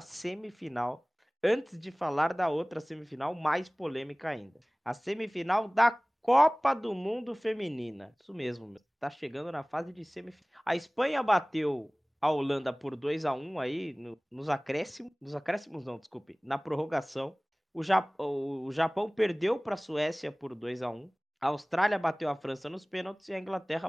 semifinal antes de falar da outra semifinal mais polêmica ainda. A semifinal da Copa do Mundo Feminina. Isso mesmo, tá chegando na fase de semifinal. A Espanha bateu a Holanda por 2 a 1 aí no, nos acréscimos, nos acréscimos não, desculpe, na prorrogação. O, Japão, o Japão perdeu para a Suécia por 2 a 1. A Austrália bateu a França nos pênaltis e a Inglaterra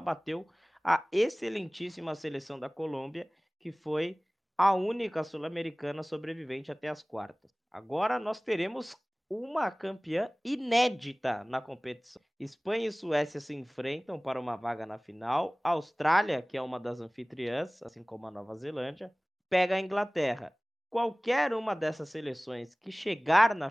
bateu a excelentíssima seleção da Colômbia, que foi a única sul-americana sobrevivente até as quartas. Agora nós teremos uma campeã inédita na competição. Espanha e Suécia se enfrentam para uma vaga na final. A Austrália, que é uma das anfitriãs, assim como a Nova Zelândia, pega a Inglaterra. Qualquer uma dessas seleções que chegar na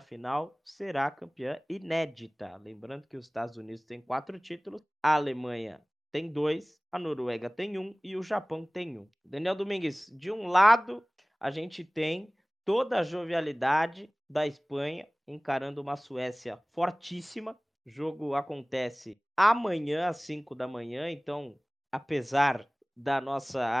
final será campeã inédita. Lembrando que os Estados Unidos têm quatro títulos, a Alemanha tem dois, a Noruega tem um e o Japão tem um. Daniel Domingues, de um lado, a gente tem toda a jovialidade da Espanha encarando uma Suécia fortíssima. O jogo acontece amanhã às 5 da manhã, então, apesar da nossa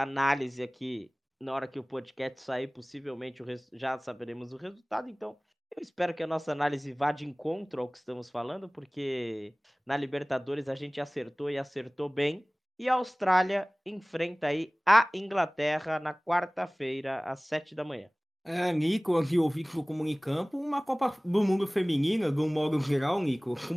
análise aqui, na hora que o podcast sair, possivelmente já saberemos o resultado. Então, eu espero que a nossa análise vá de encontro ao que estamos falando, porque na Libertadores a gente acertou e acertou bem. E a Austrália enfrenta aí a Inglaterra na quarta-feira, às sete da manhã. É, Nico, aqui ouvi que comunicampo, uma Copa do Mundo Feminina, de um modo geral, Nico, com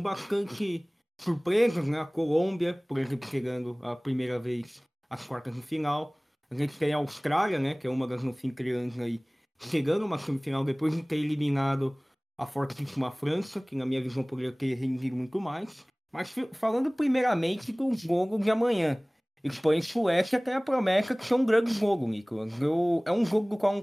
bastante surpresas, né? A Colômbia, por exemplo, chegando a primeira vez às quartas de final. A gente tem a Austrália, né? Que é uma das anfitriãs aí chegando uma semifinal depois de ter eliminado a fortíssima França, que na minha visão poderia ter rendido muito mais. Mas falando primeiramente do jogo de amanhã. Espanha e Suécia tem a promessa de ser um grande jogo, Nicolas. Eu, é um jogo do qual eu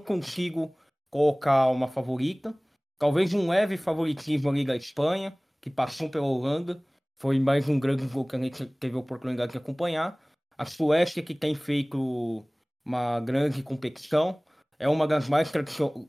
consigo colocar uma favorita. Talvez um leve favoritismo ali da Espanha, que passou pela Holanda. Foi mais um grande jogo que a gente teve a oportunidade de acompanhar. A Suécia, que tem feito uma grande competição é uma das mais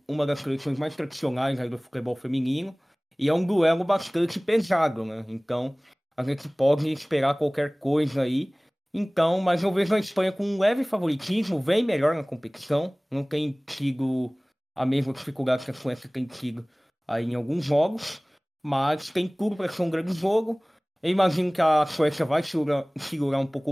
uma das seleções mais tradicionais do futebol feminino e é um duelo bastante pesado, né? Então a gente pode esperar qualquer coisa aí. Então, mas eu vejo a Espanha com um leve favoritismo, vem melhor na competição, não tem tido a mesma dificuldade que a Suécia tem tido aí em alguns jogos, mas tem tudo para ser um grande jogo. Eu imagino que a Suécia vai segurar, segurar um pouco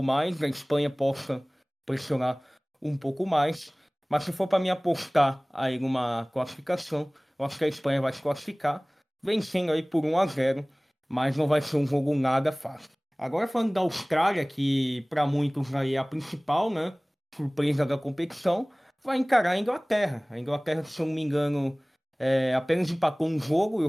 mais, a Espanha possa pressionar um pouco mais. Mas se for para me apostar aí numa classificação, eu acho que a Espanha vai se classificar, vencendo aí por 1 a 0 mas não vai ser um jogo nada fácil. Agora falando da Austrália, que para muitos aí é a principal, né? Surpresa da competição, vai encarar a Inglaterra. A Inglaterra, se eu não me engano, é, apenas empatou um jogo e o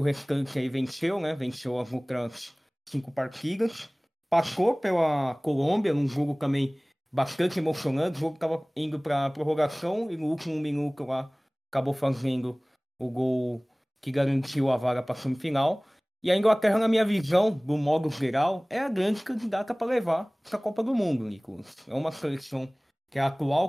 restante aí venceu, né? Venceu as outras cinco partidas. Passou pela Colômbia num jogo também bastante emocionante. O jogo estava indo para prorrogação e no último minuto lá acabou fazendo o gol que garantiu a vaga para a semifinal. E a Inglaterra, na minha visão, do modo geral, é a grande candidata para levar essa Copa do Mundo, Nicolas. É uma seleção que é a atual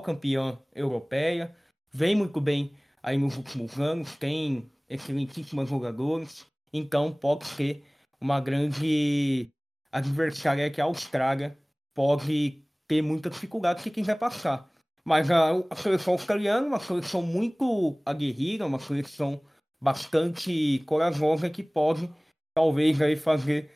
campeã europeia, vem muito bem aí nos últimos anos, tem excelentíssimos jogadores, então pode ser uma grande adversária que a Austrália pode ter muita dificuldade se quiser passar. Mas a, a seleção australiana uma seleção muito aguerrida, uma seleção bastante corajosa que pode talvez aí fazer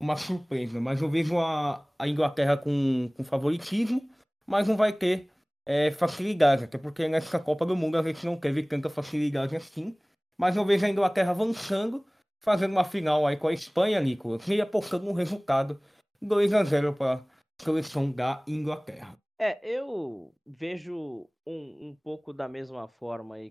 uma surpresa. Mas eu vejo a, a Inglaterra com, com favoritismo, mas não vai ter é, facilidade, até porque nessa Copa do Mundo a gente não teve tanta facilidade assim. Mas eu vejo a Inglaterra avançando fazendo uma final aí com a Espanha, Nicolas, e apostando um resultado 2 a 0 para seleção da Inglaterra. É, eu vejo um, um pouco da mesma forma aí,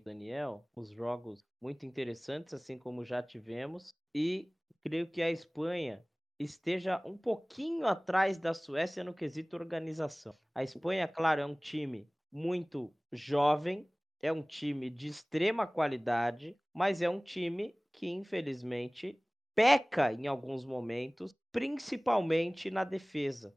Daniel, os jogos muito interessantes, assim como já tivemos, e creio que a Espanha esteja um pouquinho atrás da Suécia no quesito organização. A Espanha, claro, é um time muito jovem, é um time de extrema qualidade, mas é um time que infelizmente peca em alguns momentos, principalmente na defesa.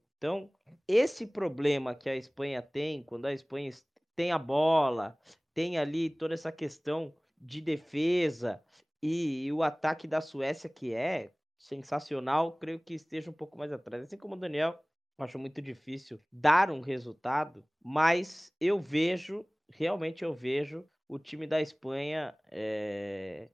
Então, esse problema que a Espanha tem, quando a Espanha tem a bola, tem ali toda essa questão de defesa e, e o ataque da Suécia, que é sensacional, creio que esteja um pouco mais atrás. Assim como o Daniel, acho muito difícil dar um resultado, mas eu vejo, realmente eu vejo o time da Espanha é,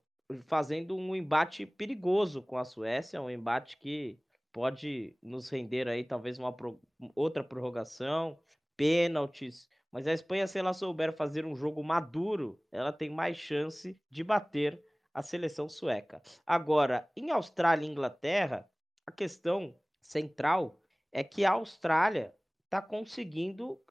fazendo um embate perigoso com a Suécia, um embate que pode nos render aí talvez uma pro... outra prorrogação, pênaltis, mas a Espanha, se ela souber fazer um jogo maduro, ela tem mais chance de bater a seleção sueca. Agora, em Austrália e Inglaterra, a questão central é que a Austrália está conseguindo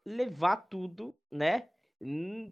levar tudo, né?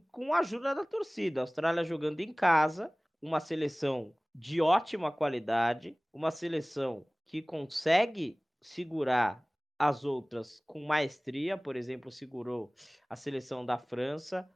Com a ajuda da torcida. A Austrália jogando em casa, uma seleção de ótima qualidade, uma seleção que consegue segurar as outras com maestria, por exemplo, segurou a seleção da França,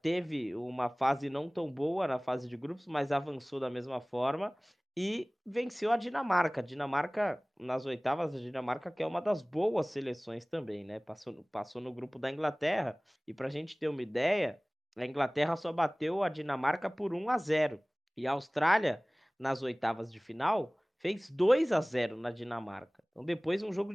teve uma fase não tão boa na fase de grupos, mas avançou da mesma forma e venceu a Dinamarca. Dinamarca, nas oitavas, a Dinamarca que é uma das boas seleções também, né? Passou, passou no grupo da Inglaterra. E para a gente ter uma ideia, a Inglaterra só bateu a Dinamarca por 1 a 0. E a Austrália, nas oitavas de final, fez 2 a 0 na Dinamarca. Então depois um jogo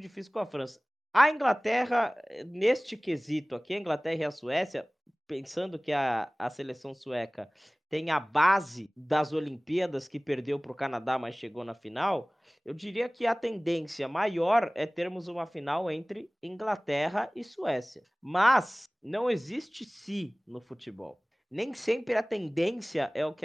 difícil com a França. A Inglaterra, eh, neste quesito aqui, a Inglaterra e a Suécia, pensando que a, a seleção sueca tem a base das Olimpíadas que perdeu para o Canadá, mas chegou na final, eu diria que a tendência maior é termos uma final entre Inglaterra e Suécia. Mas não existe se no futebol. Nem sempre a tendência é o que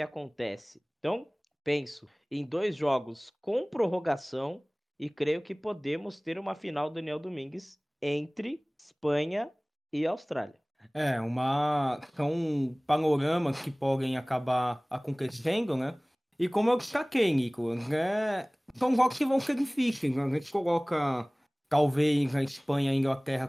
acontece. Então, penso em dois jogos com prorrogação e creio que podemos ter uma final do Daniel Domingues entre Espanha e Austrália. É, uma são panoramas que podem acabar acontecendo, né? E como eu destaquei, Nicolas, né? são jogos que vão ser difíceis. Né? A gente coloca talvez a Espanha e a Inglaterra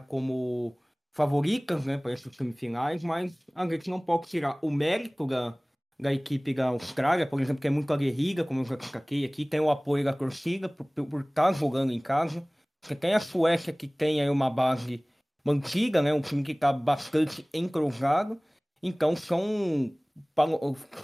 como favoritas né, para essas semifinais, mas a gente não pode tirar o mérito da, da equipe da Austrália, por exemplo, que é muito aguerrida, como eu já destaquei aqui, tem o apoio da torcida por, por estar jogando em casa. Você tem a Suécia que tem aí uma base mantida, né, um time que está bastante entrosado. Então são,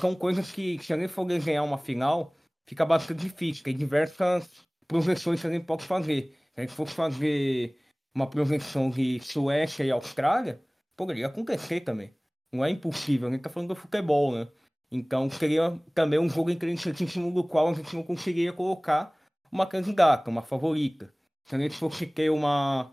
são coisas que, se a gente for desenhar uma final, fica bastante difícil. Tem diversas projeções que a gente pode fazer. Se a gente for fazer uma projeção de Suécia e Austrália, poderia acontecer também. Não é impossível, a gente está falando do futebol, né? Então seria também um jogo interessantíssimo do qual a gente não conseguiria colocar uma candidata, uma favorita. Se a gente fosse ter uma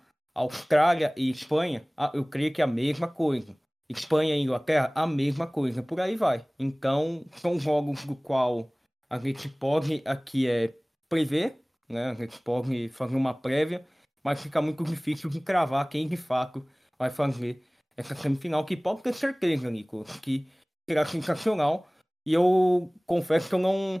Austrália e Espanha, eu creio que é a mesma coisa. Espanha e Inglaterra, a mesma coisa. Por aí vai. Então, são jogos do qual a gente pode aqui é, prever, né? A gente pode fazer uma prévia, mas fica muito difícil de cravar quem de fato vai fazer essa semifinal, que pode ter certeza, Nicolas, que será sensacional. E eu confesso que eu não,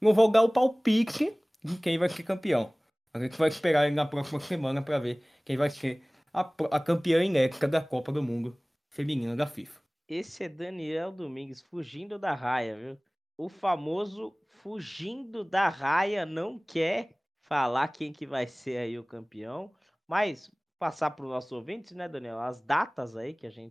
não vou dar o palpite de quem vai ser campeão. A gente vai esperar na próxima semana para ver quem vai ser a, a campeã inédita da Copa do Mundo feminina da FIFA. Esse é Daniel Domingues fugindo da raia, viu? O famoso fugindo da raia não quer falar quem que vai ser aí o campeão, mas passar para os nossos ouvintes, né, Daniel? As datas aí que a gente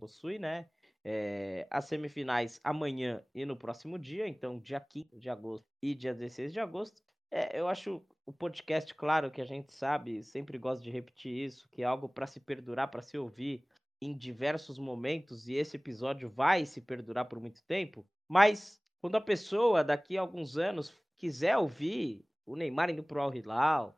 possui, né? É, as semifinais amanhã e no próximo dia, então dia 15 de agosto e dia 16 de agosto. É, eu acho o podcast, claro, que a gente sabe, sempre gosta de repetir isso, que é algo para se perdurar, para se ouvir em diversos momentos, e esse episódio vai se perdurar por muito tempo. Mas quando a pessoa daqui a alguns anos quiser ouvir o Neymar indo pro Al Hilal,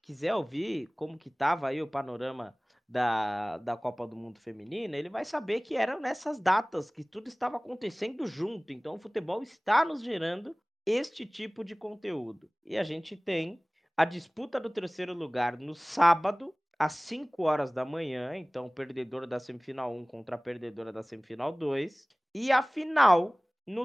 quiser ouvir como que tava aí o panorama da, da Copa do Mundo Feminina, ele vai saber que eram nessas datas, que tudo estava acontecendo junto. Então o futebol está nos gerando este tipo de conteúdo. E a gente tem a disputa do terceiro lugar no sábado, às 5 horas da manhã. Então, perdedor da semifinal 1 contra a perdedora da semifinal 2. E a final no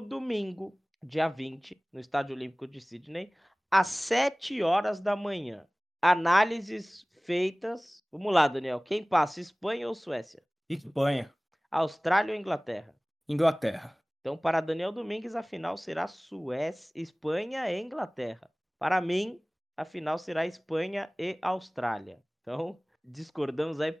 domingo, dia 20, no Estádio Olímpico de Sydney, às 7 horas da manhã. Análises feitas. Vamos lá, Daniel. Quem passa, Espanha ou Suécia? Espanha. Austrália ou Inglaterra? Inglaterra. Então, para Daniel Domingues, a final será Suécia, Espanha e Inglaterra. Para mim, a final será Espanha e Austrália. Então, discordamos aí por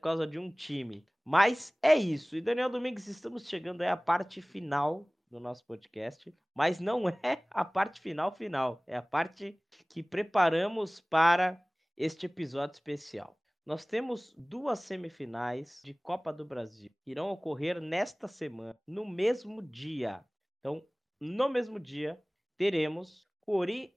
causa de um time. Mas é isso. E Daniel Domingues, estamos chegando aí à parte final do nosso podcast, mas não é a parte final final, é a parte que preparamos para este episódio especial. Nós temos duas semifinais de Copa do Brasil que irão ocorrer nesta semana, no mesmo dia. Então, no mesmo dia, teremos Cori...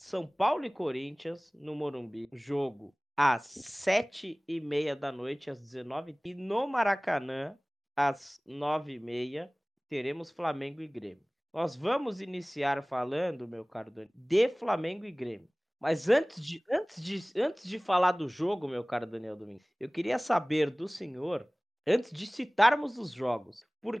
São Paulo e Corinthians no Morumbi. Jogo às sete e meia da noite, às 19 e no Maracanã, às nove e meia, teremos Flamengo e Grêmio. Nós vamos iniciar falando, meu caro Dani, de Flamengo e Grêmio. Mas antes de, antes, de, antes de falar do jogo, meu caro Daniel Domingues, eu queria saber do senhor, antes de citarmos os jogos, por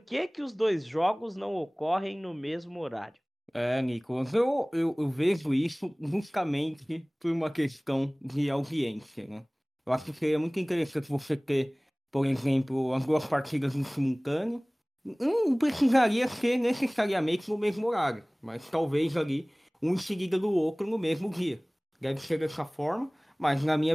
que, que os dois jogos não ocorrem no mesmo horário? É, Nicolas, eu, eu, eu vejo isso justamente por uma questão de audiência, né? Eu acho que seria muito interessante você ter, por exemplo, as duas partidas em simultâneo. Não precisaria ser necessariamente no mesmo horário, mas talvez ali um em seguida do outro no mesmo dia deve ser dessa forma, mas na minha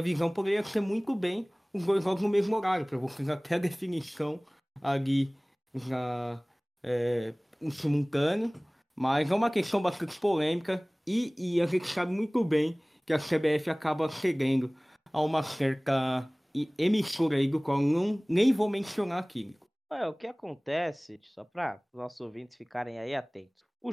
visão poderia ser muito bem os dois jogos no mesmo horário, para vocês até a definição ali já é, em simultâneo, mas é uma questão bastante polêmica e, e a gente sabe muito bem que a CBF acaba cedendo a uma certa emissora aí do qual não, nem vou mencionar aqui. É, o que acontece, só para os nossos ouvintes ficarem aí atentos, o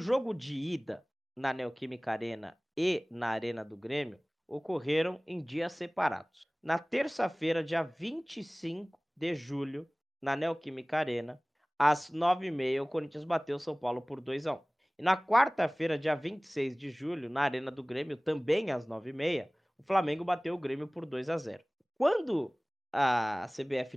jogo de ida na Neoquímica Arena e na Arena do Grêmio ocorreram em dias separados. Na terça-feira, dia 25 de julho, na Neoquímica Arena, às 9h30, o Corinthians bateu o São Paulo por 2 a 1 E na quarta-feira, dia 26 de julho, na Arena do Grêmio, também às 9h30, o Flamengo bateu o Grêmio por 2 a 0 Quando a CBF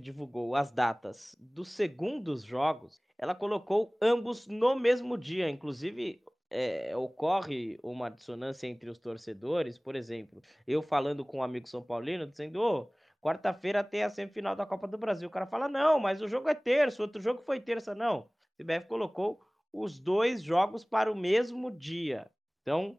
divulgou as datas dos segundos jogos, ela colocou ambos no mesmo dia. Inclusive, é, ocorre uma dissonância entre os torcedores, por exemplo, eu falando com um amigo São Paulino, dizendo, ô, quarta-feira tem a semifinal da Copa do Brasil. O cara fala, não, mas o jogo é terça, outro jogo foi terça. Não, o CBF colocou os dois jogos para o mesmo dia. Então,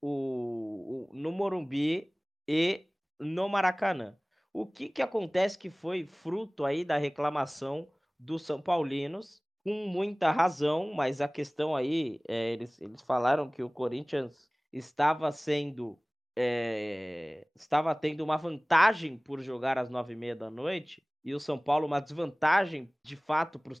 o, o, no Morumbi e no Maracanã. O que, que acontece que foi fruto aí da reclamação dos São Paulinos com muita razão, mas a questão aí, é, eles, eles falaram que o Corinthians estava sendo. É, estava tendo uma vantagem por jogar às nove e meia da noite e o São Paulo uma desvantagem de fato para os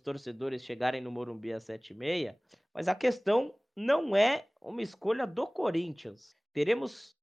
torcedores chegarem no Morumbi às sete e meia. Mas a questão não é uma escolha do Corinthians. Teremos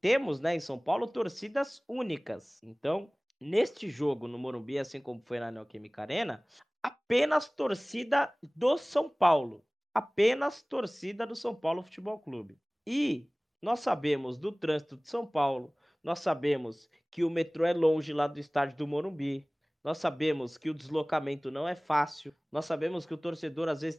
temos, né, em São Paulo torcidas únicas. Então, neste jogo no Morumbi, assim como foi na Neoquímica Arena, apenas torcida do São Paulo. Apenas torcida do São Paulo Futebol Clube. E nós sabemos do trânsito de São Paulo, nós sabemos que o metrô é longe lá do estádio do Morumbi, nós sabemos que o deslocamento não é fácil, nós sabemos que o torcedor às vezes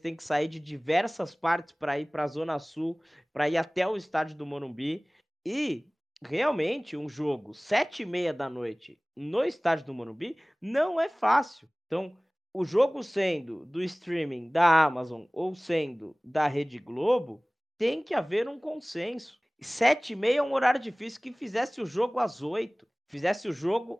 tem que sair de diversas partes para ir para a Zona Sul, para ir até o estádio do Morumbi. E realmente um jogo sete e meia da noite no estádio do Morumbi não é fácil. Então o jogo sendo do streaming da Amazon ou sendo da Rede Globo, tem que haver um consenso. Sete e meia é um horário difícil que fizesse o jogo às oito, fizesse o jogo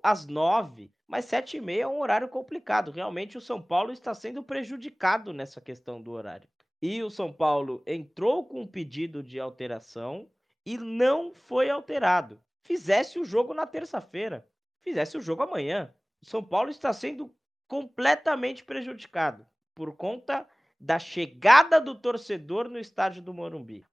às nove, mas sete e meia é um horário complicado. Realmente o São Paulo está sendo prejudicado nessa questão do horário. E o São Paulo entrou com um pedido de alteração e não foi alterado. Fizesse o jogo na terça-feira, fizesse o jogo amanhã. O São Paulo está sendo completamente prejudicado por conta da chegada do torcedor no estádio do Morumbi.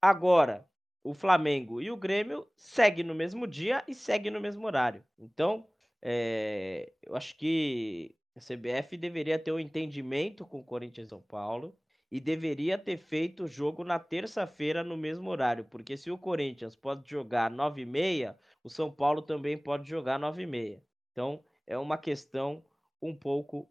Agora, o Flamengo e o Grêmio seguem no mesmo dia e seguem no mesmo horário. Então, é, eu acho que a CBF deveria ter um entendimento com o Corinthians e São Paulo e deveria ter feito o jogo na terça-feira no mesmo horário, porque se o Corinthians pode jogar 9 e meia, o São Paulo também pode jogar 9 e meia. Então é uma questão um pouco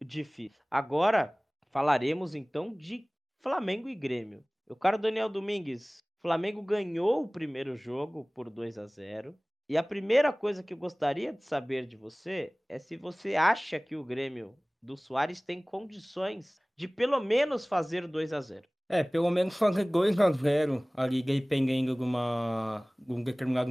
difícil. Agora falaremos então de Flamengo e Grêmio. O caro Daniel Domingues, Flamengo ganhou o primeiro jogo por 2 a 0. E a primeira coisa que eu gostaria de saber de você é se você acha que o Grêmio do Soares tem condições de pelo menos fazer 2 a 0 É, pelo menos fazer 2 a 0 ali, dependendo de, uma, de um determinado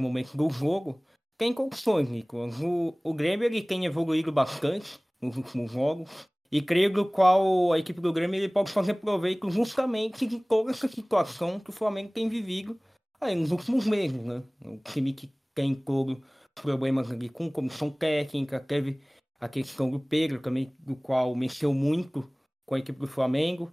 momento do jogo, tem condições, Nicolas. O, o Grêmio ele tem evoluído bastante nos últimos jogos. E creio que qual a equipe do Grêmio ele pode fazer proveito justamente de toda essa situação que o Flamengo tem vivido aí nos últimos meses, né? O time que tem todo problemas ali com comissão técnica, teve a questão do Pedro também, do qual mexeu muito com a equipe do Flamengo.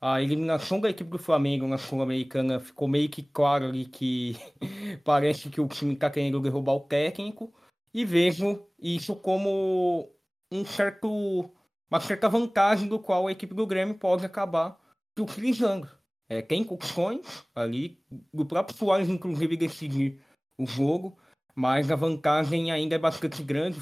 A eliminação da equipe do Flamengo na Sul-Americana ficou meio que claro ali que parece que o time está querendo derrubar o técnico. E vejo isso como um certo, uma certa vantagem do qual a equipe do Grêmio pode acabar utilizando. É, tem condições ali, do próprio Soares, inclusive, decidir o jogo mas a vantagem ainda é bastante grande. O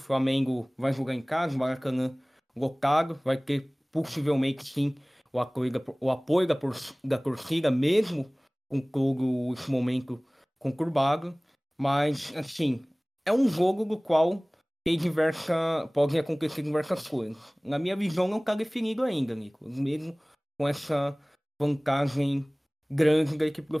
Flamengo vai jogar em casa, o Maracanã lotado, vai ter possivelmente sim o apoio da, o apoio da, da torcida, mesmo com todo esse momento conturbado. Mas, assim, é um jogo do qual tem diversa, pode acontecer diversas coisas. Na minha visão, não está definido ainda, Nico, mesmo com essa vantagem grande da equipe do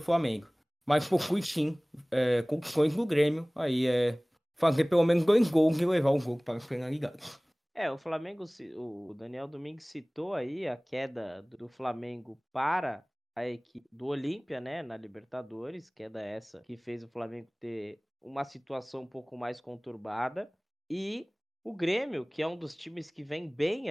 Flamengo mas possui sim é, condições do Grêmio aí é fazer pelo menos dois gols e levar o jogo para os penalidades. É, o Flamengo, o Daniel Domingues citou aí a queda do Flamengo para a equipe do Olímpia, né, na Libertadores, queda essa que fez o Flamengo ter uma situação um pouco mais conturbada e o Grêmio, que é um dos times que vem bem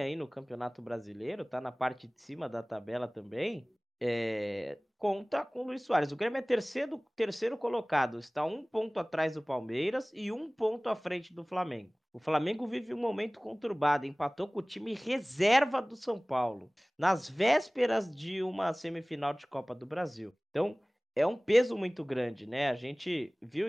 aí no Campeonato Brasileiro, tá na parte de cima da tabela também, é, conta com o Luiz Soares. O Grêmio é terceiro, terceiro colocado, está um ponto atrás do Palmeiras e um ponto à frente do Flamengo. O Flamengo vive um momento conturbado, empatou com o time reserva do São Paulo, nas vésperas de uma semifinal de Copa do Brasil. Então, é um peso muito grande, né? A gente viu,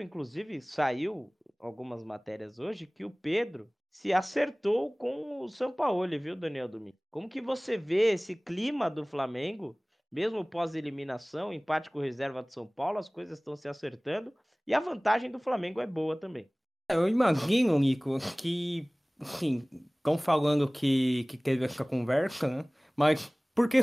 inclusive, saiu algumas matérias hoje que o Pedro se acertou com o São Paulo, viu, Daniel Domingo? Como que você vê esse clima do Flamengo mesmo pós-eliminação, empate com reserva de São Paulo, as coisas estão se acertando e a vantagem do Flamengo é boa também. É, eu imagino, Nico, que, sim, estão falando que, que teve essa conversa, né? Mas por que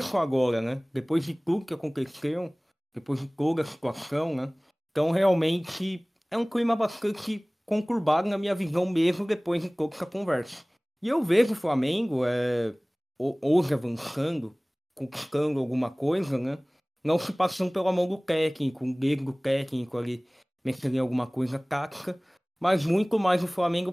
só agora, né? Depois de tudo que aconteceu, depois de toda a situação, né? Então, realmente, é um clima bastante conturbado na minha visão mesmo depois de toda essa conversa. E eu vejo o Flamengo é, hoje avançando, conquistando alguma coisa, né? Não se passando pela mão do técnico, um dedo do técnico ali mexendo em alguma coisa tática, mas muito mais o Flamengo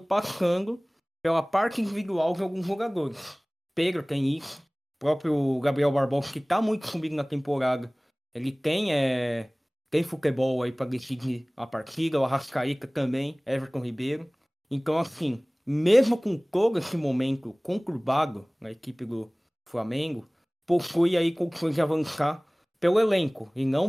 passando pela parte individual de alguns jogadores. Pedro tem isso, o próprio Gabriel Barbosa, que está muito subido na temporada, ele tem, é, tem futebol aí para decidir a partida, o Arrascaíca também, Everton Ribeiro. Então, assim, mesmo com todo esse momento conturbado na equipe do Flamengo, possui aí condições de avançar pelo elenco e não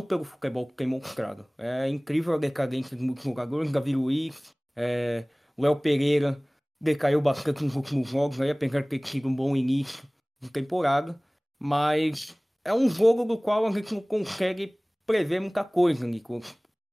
pelo futebol que tem mostrado. É incrível a decadência de muitos jogadores, Davi Luiz, é, Léo Pereira decaiu bastante nos últimos jogos, aí, apesar de ter tido um bom início de temporada, mas é um jogo do qual a gente não consegue prever muita coisa, Nico,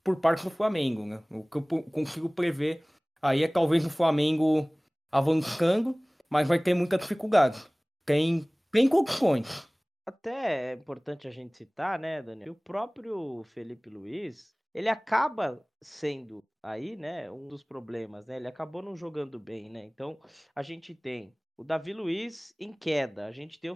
por parte do Flamengo. Né? O que eu consigo prever aí é talvez o Flamengo avançando, mas vai ter muita dificuldade. Tem, tem condições, até é importante a gente citar, né, Daniel? O próprio Felipe Luiz, ele acaba sendo aí, né, um dos problemas, né? Ele acabou não jogando bem, né? Então, a gente tem o Davi Luiz em queda. A gente tem o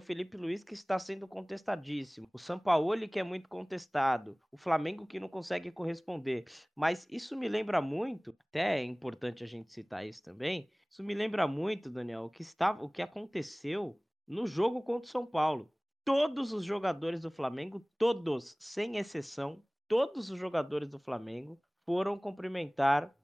Felipe Luiz que está sendo contestadíssimo. O Sampaoli que é muito contestado. O Flamengo que não consegue corresponder. Mas isso me lembra muito, até é importante a gente citar isso também. Isso me lembra muito, Daniel, o que estava, o que aconteceu no jogo contra o São Paulo todos os jogadores do Flamengo, todos, sem exceção, todos os jogadores do Flamengo foram cumprimentar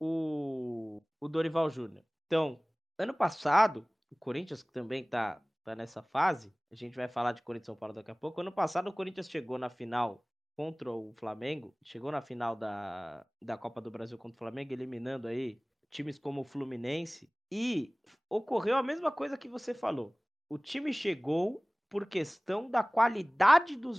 o, o Dorival Júnior. Então, ano passado, o Corinthians, também está tá nessa fase. A gente vai falar de Corinthians São Paulo daqui a pouco. Ano passado o Corinthians chegou na final contra o Flamengo, chegou na final da, da Copa do Brasil contra o Flamengo, eliminando aí times como o Fluminense. E ocorreu a mesma coisa que você falou. O time chegou por questão da qualidade dos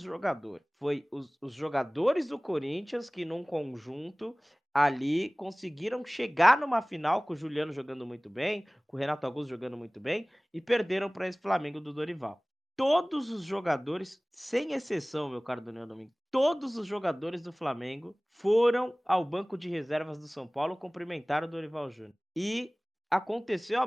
jogadores. Foi os, os jogadores do Corinthians que, num conjunto, ali conseguiram chegar numa final com o Juliano jogando muito bem, com o Renato Augusto jogando muito bem e perderam para esse Flamengo do Dorival. Todos os jogadores, sem exceção, meu caro Daniel Domingo, todos os jogadores do Flamengo foram ao banco de reservas do São Paulo cumprimentar o Dorival Júnior. E aconteceu a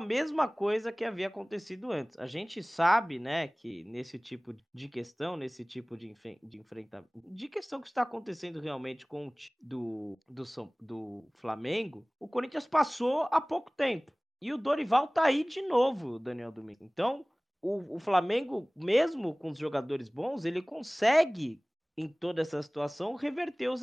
mesma coisa que havia acontecido antes. A gente sabe, né, que nesse tipo de questão, nesse tipo de, de enfrentamento, de questão que está acontecendo realmente com o do, do, do Flamengo, o Corinthians passou há pouco tempo. E o Dorival tá aí de novo, Daniel Domingo. Então, o, o Flamengo, mesmo com os jogadores bons, ele consegue, em toda essa situação, reverter os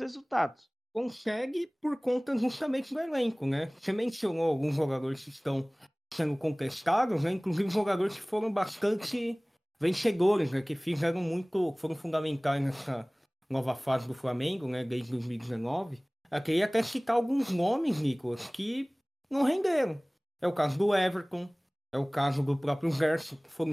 resultados consegue por conta justamente do elenco, né? Você mencionou alguns jogadores que estão sendo contestados, né? Inclusive jogadores que foram bastante vencedores, né? Que fizeram muito, foram fundamentais nessa nova fase do Flamengo, né? Desde 2019. Eu queria até citar alguns nomes, Nicolas, que não renderam. É o caso do Everton, é o caso do próprio Gerson, que foram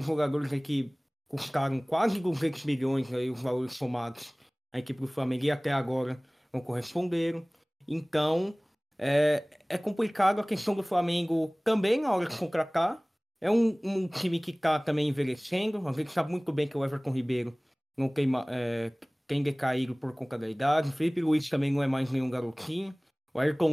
jogadores que custaram quase 200 milhões aí os valores somados a equipe do Flamengo e até agora não corresponderam. Então, é, é complicado a questão do Flamengo também na hora de contratar. É um, um time que está também envelhecendo. A gente sabe muito bem que o Everton Ribeiro não tem, é, tem decaído por conta da idade. O Felipe Luiz também não é mais nenhum garotinho. O Ayrton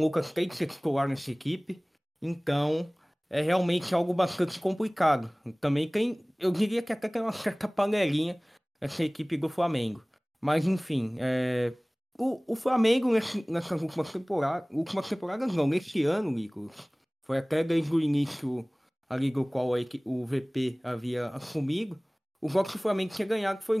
Lucas tem que ser titular nessa equipe. Então, é realmente algo bastante complicado. Também tem, eu diria que até tem uma certa panelinha essa equipe do Flamengo. Mas, enfim, é, o, o Flamengo, nesse, nessas últimas temporadas, últimas não, nesse ano, Nicolas, foi até desde o início ali do qual o VP havia assumido, o voto que o Flamengo tinha ganhado foi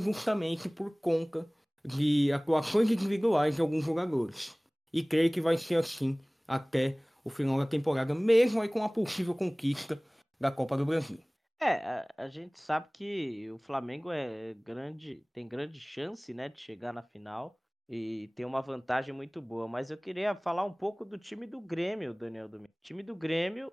justamente por conta de atuações individuais de alguns jogadores. E creio que vai ser assim até o final da temporada, mesmo aí com a possível conquista da Copa do Brasil. É, a, a, gente sabe que o Flamengo é grande, tem grande chance, né, de chegar na final e tem uma vantagem muito boa. Mas eu queria falar um pouco do time do Grêmio, Daniel Domingo. Time do Grêmio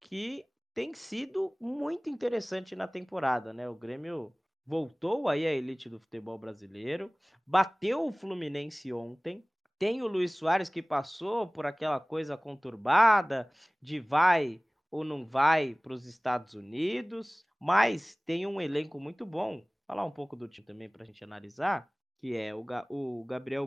que tem sido muito interessante na temporada, né? O Grêmio voltou aí à elite do futebol brasileiro, bateu o Fluminense ontem. Tem o Luiz Soares que passou por aquela coisa conturbada de vai ou não vai para os Estados Unidos, mas tem um elenco muito bom. Falar um pouco do time também para a gente analisar que é o, Ga o Gabriel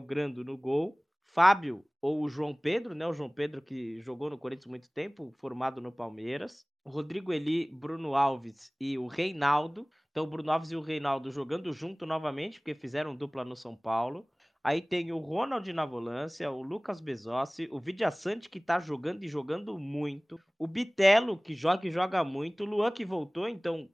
Grando no gol, Fábio ou o João Pedro, né? O João Pedro que jogou no Corinthians muito tempo, formado no Palmeiras. O Rodrigo Eli, Bruno Alves e o Reinaldo. Então, o Bruno Alves e o Reinaldo jogando junto novamente, porque fizeram dupla no São Paulo. Aí tem o Ronald na volância, o Lucas Bezossi, o Vidiaçante que tá jogando e jogando muito, o Bitelo que joga e joga muito, o Luan que voltou, então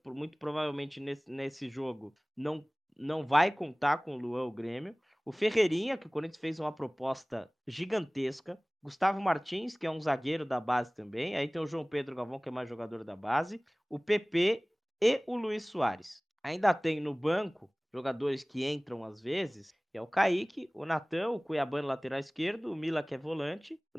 muito provavelmente nesse, nesse jogo não não vai contar com o Luan, o Grêmio. O Ferreirinha, que o Corinthians fez uma proposta gigantesca. Gustavo Martins, que é um zagueiro da base também. Aí tem o João Pedro Galvão, que é mais jogador da base. O PP e o Luiz Soares. Ainda tem no banco jogadores que entram às vezes, que é o Kaique, o Natan, o Cuiabano lateral esquerdo, o Mila que é volante, o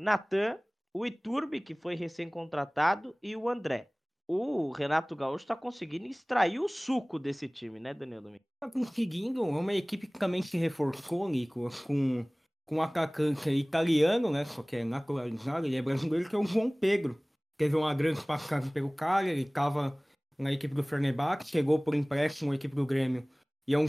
Natan, o Iturbe, que foi recém-contratado, e o André o Renato Gaúcho está conseguindo extrair o suco desse time, né, Daniel Domingues? Está conseguindo, é uma equipe que também se reforçou, Nico, com, com um atacante italiano, né, só que é naturalizado, ele é brasileiro, que é o João Pedro. Teve uma grande passagem pelo cara, ele estava na equipe do Fernebach, chegou por empréstimo na equipe do Grêmio, e é um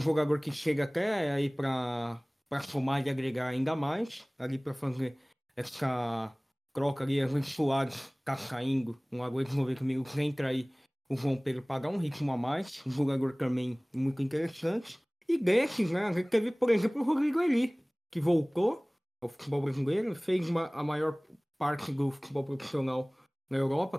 jogador que chega até aí para somar e agregar ainda mais, ali para fazer essa troca ali, vezes Soares tá saindo, um aguento 90 minutos, entra aí o João Pedro para dar um ritmo a mais, um jogador também muito interessante. E desses, né, a gente teve, por exemplo, o Rodrigo Eli, que voltou ao futebol brasileiro, fez uma, a maior parte do futebol profissional na Europa,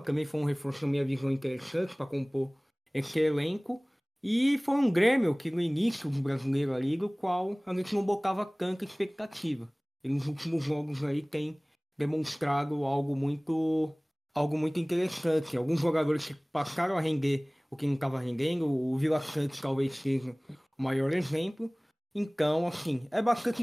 também foi um reforço na minha visão interessante para compor esse elenco. E foi um Grêmio que no início do brasileiro ali, do qual a gente não botava tanta expectativa. E nos últimos jogos aí tem demonstrado algo muito algo muito interessante. Alguns jogadores que passaram a render o que não estava rendendo. O Vila Santos talvez seja o maior exemplo. Então, assim, é bastante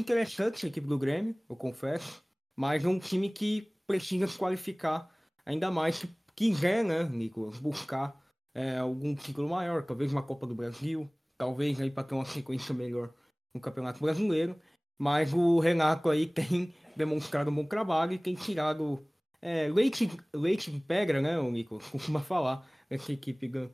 interessante a equipe do Grêmio, eu confesso. Mas é um time que precisa se qualificar ainda mais se quiser, né, Nicolas, buscar é, algum título maior, talvez uma Copa do Brasil, talvez aí para ter uma sequência melhor no Campeonato Brasileiro. Mas o Renato aí tem demonstrado um bom trabalho e tem tirado é, leite, leite de pedra, né, o Nico? Costuma falar essa equipe do,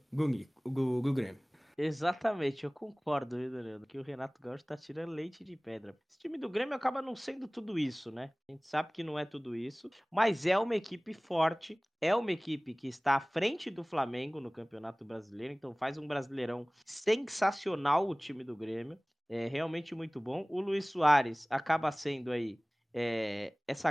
do, do Grêmio. Exatamente, eu concordo, viu, que o Renato Gaúcho tá tirando leite de pedra. Esse time do Grêmio acaba não sendo tudo isso, né? A gente sabe que não é tudo isso, mas é uma equipe forte, é uma equipe que está à frente do Flamengo no Campeonato Brasileiro, então faz um brasileirão sensacional o time do Grêmio. É realmente muito bom. O Luiz Soares acaba sendo aí é, essa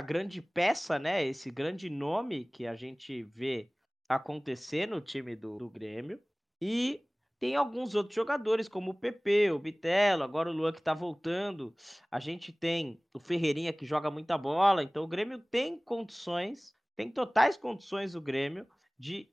grande peça, né? Esse grande nome que a gente vê acontecer no time do, do Grêmio. E tem alguns outros jogadores, como o PP, o Bitelo, agora o Luan que tá voltando. A gente tem o Ferreirinha que joga muita bola. Então o Grêmio tem condições, tem totais condições o Grêmio de,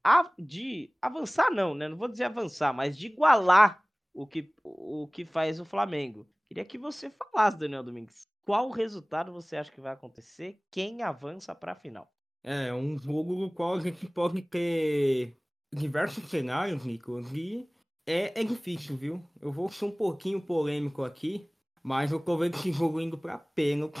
de avançar, não, né? Não vou dizer avançar, mas de igualar o que, o que faz o Flamengo. Queria que você falasse, Daniel Domingues. Qual resultado você acha que vai acontecer? Quem avança para a final? É um jogo no qual a gente pode ter diversos cenários, Nicolas, e é, é difícil, viu? Eu vou ser um pouquinho polêmico aqui, mas eu tô vendo esse jogo indo pra pênalti.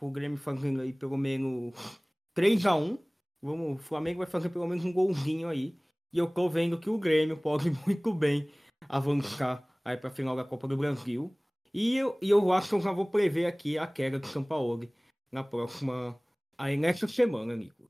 O Grêmio fazendo aí pelo menos 3 a 1 Vamos, o Flamengo vai fazer pelo menos um golzinho aí. E eu tô vendo que o Grêmio pode muito bem avançar aí pra final da Copa do Brasil. E eu, e eu acho que eu já vou prever aqui a queda do São Paulo na próxima. Aí nessa semana, Nico.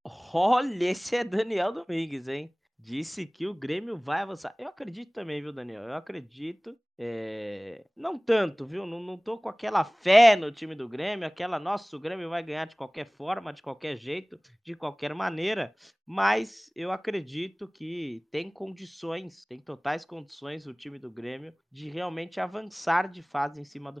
Olha, esse é Daniel Domingues, hein? Disse que o Grêmio vai avançar. Eu acredito também, viu, Daniel? Eu acredito. É... Não tanto, viu? Não, não tô com aquela fé no time do Grêmio, aquela, nossa, o Grêmio vai ganhar de qualquer forma, de qualquer jeito, de qualquer maneira. Mas eu acredito que tem condições, tem totais condições o time do Grêmio de realmente avançar de fase em cima do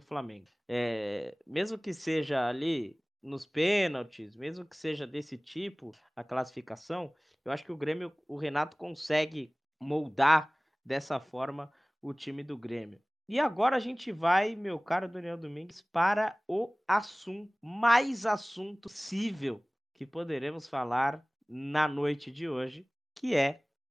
Flamengo. É... Mesmo que seja ali nos pênaltis, mesmo que seja desse tipo a classificação, eu acho que o Grêmio, o Renato consegue moldar dessa forma o time do Grêmio. E agora a gente vai, meu caro Daniel Domingues, para o assunto, mais assunto possível que poderemos falar na noite de hoje, que é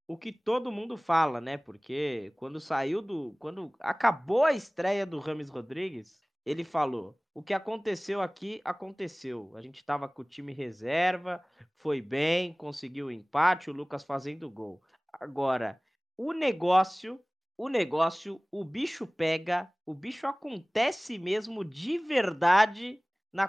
o que todo mundo fala, né? Porque quando saiu do. Quando acabou a estreia do Rames Rodrigues, ele falou: o que aconteceu aqui, aconteceu. A gente estava com o time reserva, foi bem, conseguiu o empate, o Lucas fazendo gol. Agora, o negócio, o negócio, o bicho pega, o bicho acontece mesmo de verdade na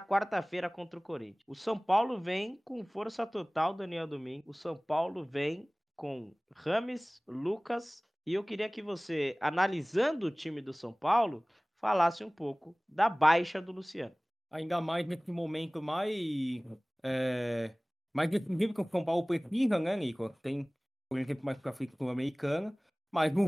quarta-feira contra o Corinthians. O São Paulo vem com força total, Daniel Domingo. O São Paulo vem com Rames, Lucas, e eu queria que você, analisando o time do São Paulo, falasse um pouco da baixa do Luciano. Ainda mais nesse momento mais, é, mais decisivo que o São Paulo precisa, né, Nico? Tem, por exemplo, mais para frente sul-americana, mas o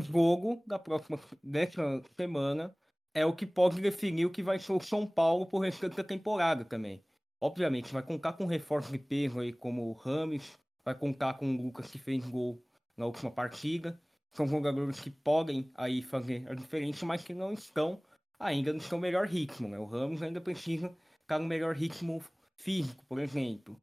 jogo da próxima dessa semana é o que pode definir o que vai ser o São Paulo por restante da temporada também. Obviamente, vai contar com reforço de peso aí como o Rames, vai contar com o Lucas que fez gol na última partida. São jogadores que podem aí fazer a diferença, mas que não estão ainda no seu melhor ritmo, né? O Ramos ainda precisa estar no melhor ritmo físico, por exemplo.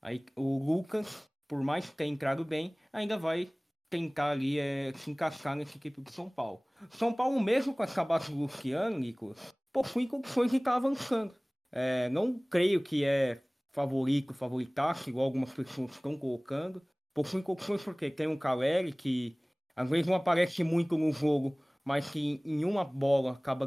Aí o Lucas, por mais que tenha entrado bem, ainda vai tentar ali é, se encaixar nesse equipe de São Paulo. São Paulo, mesmo com essa base do Luciano, Nicolas, possui condições de estar avançando. É, não creio que é favorito, favoritaço, igual algumas pessoas estão colocando. Possui condições porque tem um Caleri que às vezes não aparece muito no jogo, mas que em uma bola acaba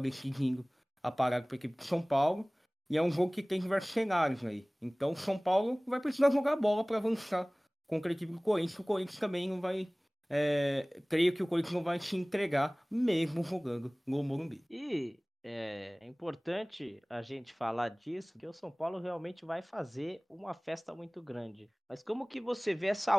decidindo a parada para a equipe de São Paulo. E é um jogo que tem diversos cenários aí. Então São Paulo vai precisar jogar bola para avançar contra a equipe do Corinthians. O Corinthians também não vai. É, creio que o Corinthians não vai se entregar, mesmo jogando no Morumbi. E é, é, importante a gente falar disso, que o São Paulo realmente vai fazer uma festa muito grande. Mas como que você vê essa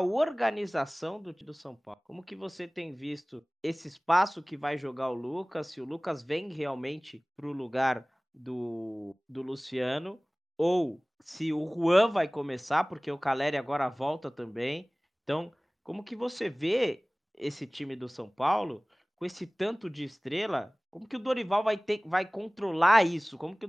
organização do, do São Paulo? Como que você tem visto esse espaço que vai jogar o Lucas? Se o Lucas vem realmente para o lugar do, do Luciano, ou se o Juan vai começar, porque o Caleri agora volta também. Então, como que você vê esse time do São Paulo, com esse tanto de estrela, como que o Dorival vai ter, vai controlar isso? Como que o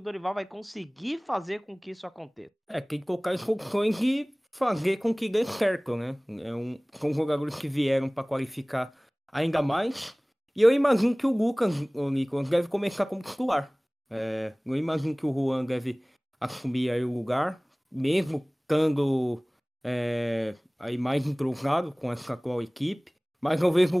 Dorival vai conseguir fazer com que isso aconteça? É, tem que colocar funções de fazer com que dê certo, né? É um, são jogadores que vieram para qualificar ainda mais. E eu imagino que o Lucas, o Nicolas, deve começar como titular. É, eu imagino que o Juan deve assumir aí o lugar, mesmo estando é, aí mais entrosado com essa atual equipe. Mas eu vejo o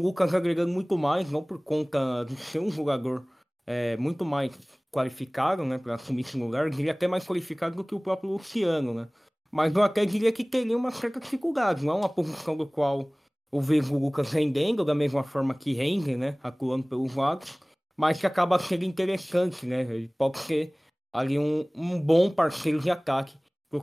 Lucas agregando muito mais, não por conta de ser um jogador é, muito mais qualificado, né, para assumir esse lugar, diria até mais qualificado do que o próprio Luciano, né. Mas eu até diria que teria uma certa dificuldade, não é uma posição do qual eu vejo o Lucas rendendo da mesma forma que rende, né, atuando pelos lados, mas que acaba sendo interessante, né, ele pode ser ali um, um bom parceiro de ataque para o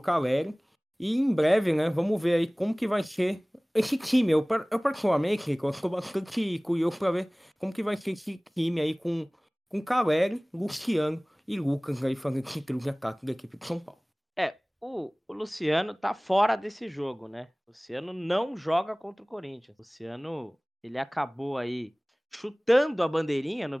Caleri. E em breve, né, vamos ver aí como que vai ser esse time. Eu, eu particularmente, eu estou bastante curioso para ver como que vai ser esse time aí com, com Caleri, Luciano e Lucas aí fazendo esse trio de ataque da equipe de São Paulo. É, o, o Luciano tá fora desse jogo, né? O Luciano não joga contra o Corinthians. O Luciano, ele acabou aí chutando a bandeirinha no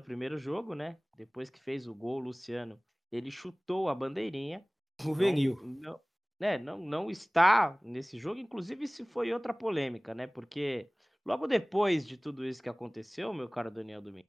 primeiro jogo, né? Depois que fez o gol, o Luciano, ele chutou a bandeirinha. Juvenil. Não, não, né, não, não está nesse jogo. Inclusive, isso foi outra polêmica, né? Porque logo depois de tudo isso que aconteceu, meu caro Daniel Domingo,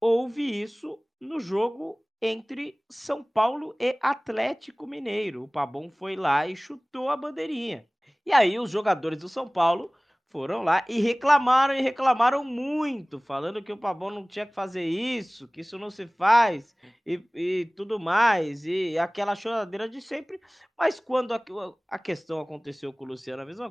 houve isso no jogo entre São Paulo e Atlético Mineiro. O Pabon foi lá e chutou a bandeirinha. E aí os jogadores do São Paulo foram lá e reclamaram e reclamaram muito, falando que o Pabon não tinha que fazer isso, que isso não se faz e, e tudo mais, e aquela choradeira de sempre. Mas quando a, a questão aconteceu com o Luciano, a mesma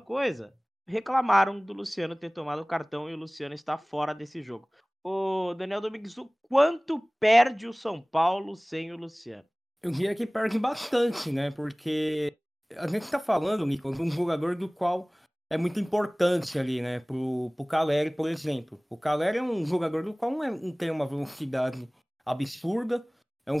coisa, reclamaram do Luciano ter tomado o cartão e o Luciano está fora desse jogo. O Daniel Domingues, o quanto perde o São Paulo sem o Luciano? Eu diria que perde bastante, né? Porque a gente está falando, Nico, de um jogador do qual é muito importante ali, né? Pro, pro Caleri, por exemplo. O Caleri é um jogador do qual não, é, não tem uma velocidade absurda, é um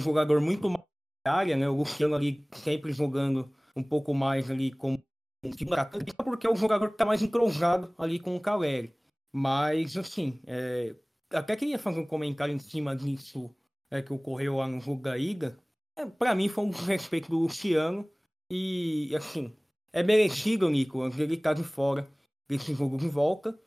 jogador muito mais área, né? O Luciano ali sempre jogando um pouco mais ali como um atacante, porque é um jogador que está mais entrosado ali com o Caleri. Mas, assim, é... até queria fazer um comentário em cima disso é, que ocorreu lá no jogo da ida. É, para mim foi um respeito do Luciano e, assim, é merecido, Nicolas, ele tá de fora. Desse jogo de volta.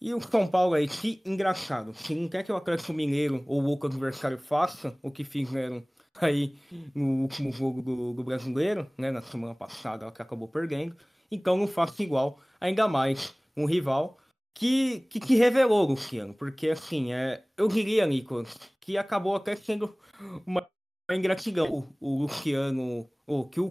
E o São Paulo aí, que engraçado, se não quer que o Atlético Mineiro ou o outro adversário faça o que fizeram aí no último jogo do, do brasileiro, né, na semana passada, que acabou perdendo, então não faça igual, ainda mais um rival que, que, que revelou, Luciano, porque assim, é, eu diria, Nicolas, que acabou até sendo uma ingratidão. O, o Luciano, o que o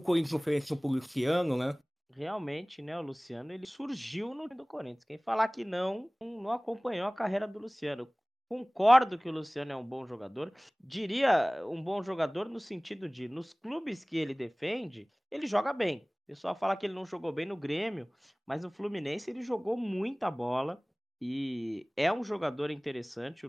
Corinthians ofereceu pro Luciano, né, realmente, né, o Luciano, ele surgiu no do Corinthians. Quem falar que não, não acompanhou a carreira do Luciano. Concordo que o Luciano é um bom jogador. Diria um bom jogador no sentido de, nos clubes que ele defende, ele joga bem. O pessoal fala que ele não jogou bem no Grêmio, mas no Fluminense ele jogou muita bola. E é um jogador interessante, o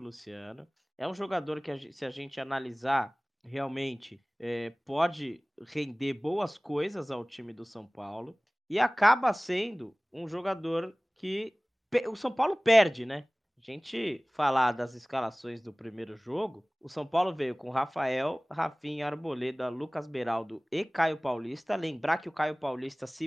Luciano. É um jogador que, se a gente analisar realmente, é, pode render boas coisas ao time do São Paulo e acaba sendo um jogador que o São Paulo perde, né? A gente falar das escalações do primeiro jogo, o São Paulo veio com Rafael, Rafinha, Arboleda, Lucas Beraldo e Caio Paulista. Lembrar que o Caio Paulista se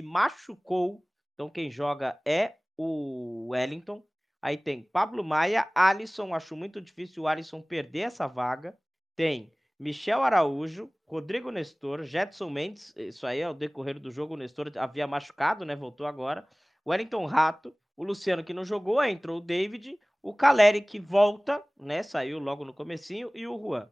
machucou, então quem joga é o Wellington. Aí tem Pablo Maia, Alisson, acho muito difícil o Alisson perder essa vaga. Tem Michel Araújo, Rodrigo Nestor, Jetson Mendes, isso aí é o decorrer do jogo, o Nestor havia machucado, né? Voltou agora. Wellington Rato, o Luciano que não jogou, entrou o David, o Caleri que volta, né? Saiu logo no comecinho, e o Juan.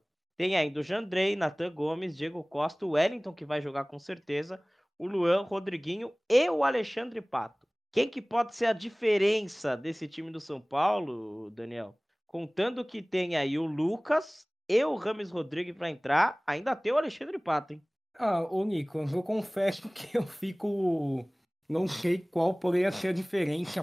Tem ainda o Jandrei, Natan Gomes, Diego Costa, o Wellington que vai jogar com certeza, o Luan, Rodriguinho e o Alexandre Pato. Quem que pode ser a diferença desse time do São Paulo, Daniel? Contando que tem aí o Lucas, e o Rames Rodrigues para entrar, ainda tem o Alexandre Pato, hein? Ah, ô Nico, eu confesso que eu fico. Não sei qual poderia ser a diferença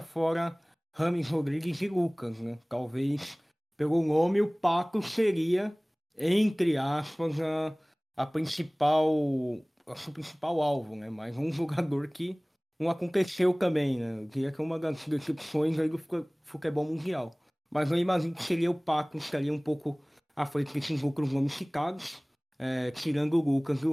fora Rames Rodrigues e Lucas, né? Talvez pelo nome o Pato seria, entre aspas, a, a principal. o principal alvo, né? Mas um jogador que não aconteceu também, né? Eu diria que é uma das decepções aí do futebol mundial. mas eu imagino que seria o que estaria um pouco à frente desses outros nomes citados, é, tirando o Lucas e o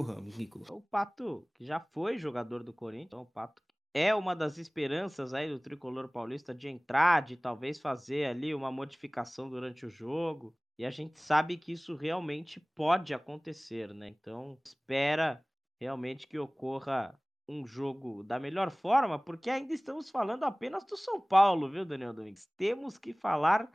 Ramos, Nicolas. O Pato, que já foi jogador do Corinthians, então o Pato é uma das esperanças aí do tricolor paulista de entrar, de talvez fazer ali uma modificação durante o jogo. E a gente sabe que isso realmente pode acontecer, né? Então, espera realmente que ocorra um jogo da melhor forma, porque ainda estamos falando apenas do São Paulo, viu, Daniel Domingues? Temos que falar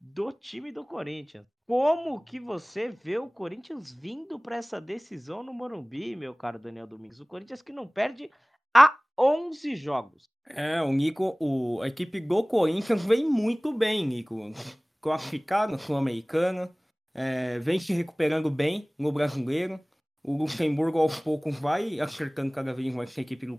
do time do Corinthians. Como que você vê o Corinthians vindo para essa decisão no Morumbi, meu caro Daniel Domingues? O Corinthians que não perde há 11 jogos. É, o Nico, o, a equipe do Corinthians vem muito bem, Nico. Classificado Sul-Americana, é, vem se recuperando bem no brasileiro. O Luxemburgo aos poucos vai acertando cada vez mais a equipe do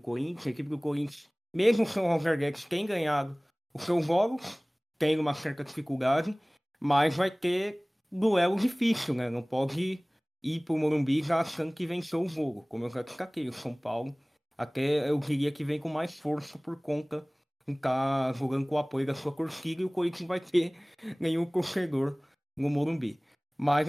Corinthians. A equipe do Corinthians, mesmo sem o Roger Guedes, tem ganhado os seus jogos, tem uma certa dificuldade, mas vai ter duelo difícil, né? Não pode ir pro Morumbi já achando que venceu o jogo, como eu já destaquei. O São Paulo, até eu diria que vem com mais força por conta de estar tá jogando com o apoio da sua torcida e o Corinthians vai ter nenhum torcedor no Morumbi. Mas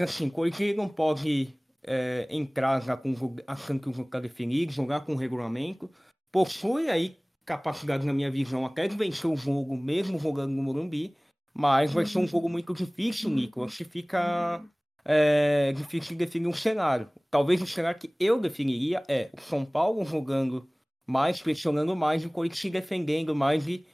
assim, o Corinthians não pode é, entrar já com achando que o jogo está definido, jogar com o regulamento. Possui aí capacidade, na minha visão, até de vencer o jogo, mesmo jogando no Morumbi, mas vai ser um jogo muito difícil, Nicolas, se fica é, difícil de definir um cenário. Talvez o cenário que eu definiria é o São Paulo jogando mais, pressionando mais, e o Corinthians se defendendo mais e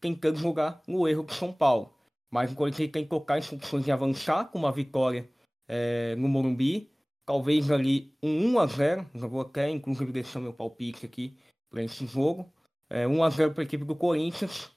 tentando jogar no erro do São Paulo. Mas o Corinthians tem que tocar instruções de avançar com uma vitória é, no Morumbi, talvez ali um 1 a 0 já vou até inclusive deixar meu palpite aqui para esse jogo. É, 1 a 0 para a equipe do Corinthians.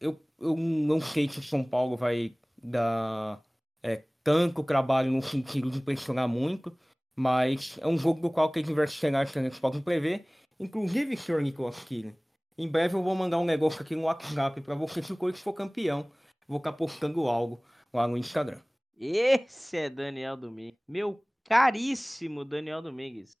Eu, eu não sei se o São Paulo vai dar é, tanto trabalho no sentido de pressionar muito, mas é um jogo do qual tem diversos cenários que a pode prever. Inclusive, senhor Nicolas Killing, em breve eu vou mandar um negócio aqui no WhatsApp para você se o Corinthians for campeão. Vou ficar postando algo lá no Instagram. Esse é Daniel Domingues. Meu caríssimo Daniel Domingues,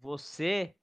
você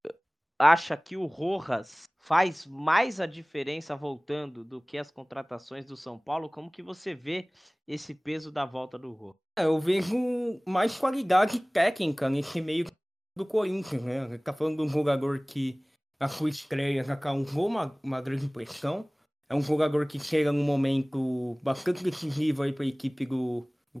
acha que o Rojas faz mais a diferença voltando do que as contratações do São Paulo? Como que você vê esse peso da volta do Rojas? É, eu vejo mais qualidade técnica nesse meio do Corinthians, né? Ele tá falando de um jogador que na sua estreia já causou uma, uma grande pressão. É um jogador que chega num momento bastante decisivo aí para a equipe do, do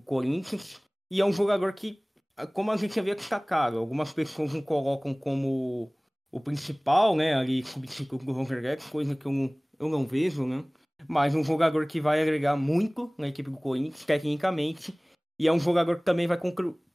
Corinthians. E é um jogador que como a gente havia destacado, algumas pessoas não colocam como o principal, né, ali substituto do Roger Guedes, coisa que eu não, eu não vejo, né, mas um jogador que vai agregar muito na equipe do Corinthians, tecnicamente, e é um jogador que também vai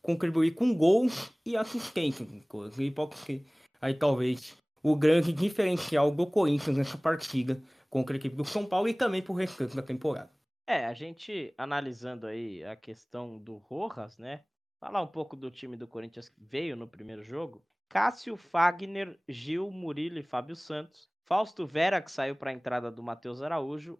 contribuir com gols e assistências, e pode ser aí talvez o grande diferencial do Corinthians nessa partida contra a equipe do São Paulo e também pro restante da temporada. É, a gente analisando aí a questão do Rojas, né? Falar um pouco do time do Corinthians que veio no primeiro jogo. Cássio, Fagner, Gil, Murilo e Fábio Santos. Fausto Vera, que saiu para a entrada do Matheus Araújo.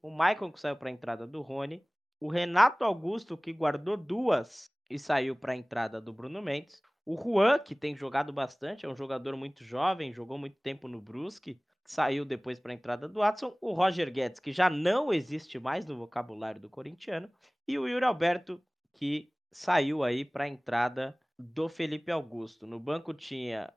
O Maicon, que saiu para a entrada do Rony. O Renato Augusto, que guardou duas e saiu para a entrada do Bruno Mendes. O Juan, que tem jogado bastante, é um jogador muito jovem, jogou muito tempo no Brusque, saiu depois para a entrada do Watson. O Roger Guedes, que já não existe mais no vocabulário do corintiano. E o Yuri Alberto, que saiu aí para a entrada do Felipe Augusto. No banco tinha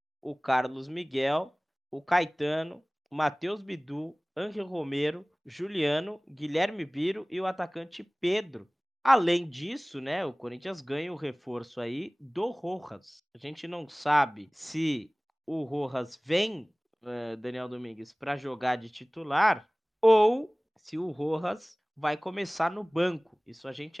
o Carlos Miguel, o Caetano, Matheus Bidu, Ángel Romero, Juliano, Guilherme Biro e o atacante Pedro. Além disso, né, o Corinthians ganha o reforço aí do Rojas. A gente não sabe se o Rojas vem, uh, Daniel Domingues, para jogar de titular ou se o Rojas vai começar no banco. Isso a gente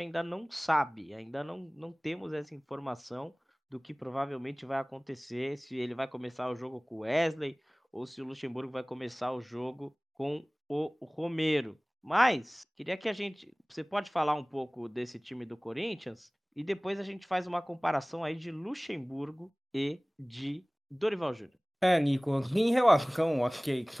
ainda não sabe, ainda não, não temos essa informação do que provavelmente vai acontecer, se ele vai começar o jogo com o Wesley ou se o Luxemburgo vai começar o jogo com o Romero. Mas queria que a gente, você pode falar um pouco desse time do Corinthians e depois a gente faz uma comparação aí de Luxemburgo e de Dorival Júnior. É, Nicolas, em relação, acho que se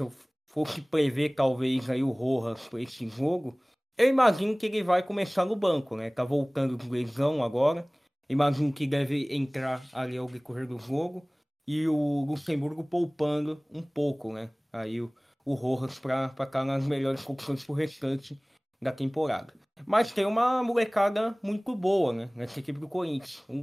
eu fosse prever talvez aí o Rojas para esse jogo, eu imagino que ele vai começar no banco, né? Tá voltando de lesão agora. Imagino que deve entrar ali ao decorrer do jogo. E o Luxemburgo poupando um pouco, né? Aí o, o Rojas para estar nas melhores condições pro restante da temporada. Mas tem uma molecada muito boa, né? Nessa equipe do Corinthians. Um,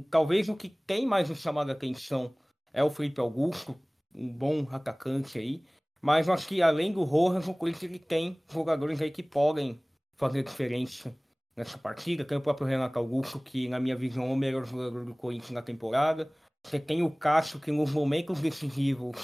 talvez o que tem mais chamado a atenção é o Felipe Augusto, um bom atacante aí. Mas acho que além do Rojas, o Corinthians ele tem jogadores aí que podem fazer diferença nessa partida. Tem o próprio Renato Augusto, que na minha visão é o melhor jogador do Corinthians na temporada. Você tem o Cássio, que nos momentos decisivos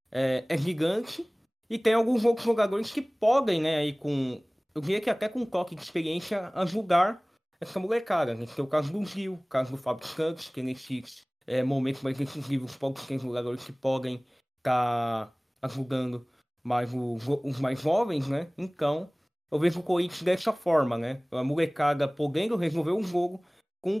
é, é gigante. E tem alguns outros jogadores que podem, né, aí com. Eu diria que até com um toque de experiência, ajudar essa molecada. Né? Tem o caso do Gil, o caso do Fábio Santos, que nesses é, momentos mais decisivos, poucos tem jogadores que podem estar tá ajudando mais os, os mais jovens, né? Então, eu vejo o Corinthians dessa forma, né? A molecada podendo resolver um jogo com um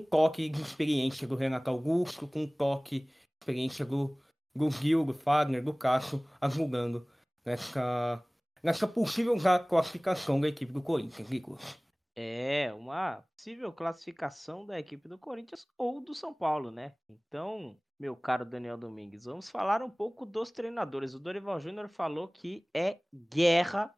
toque de experiência do Renato Augusto, com um toque de experiência do, do Gil, do Fagner, do Cássio, ajudando nessa, nessa possível classificação da equipe do Corinthians, Nicolas. É, uma possível classificação da equipe do Corinthians ou do São Paulo, né? Então, meu caro Daniel Domingues, vamos falar um pouco dos treinadores. O Dorival Júnior falou que é guerra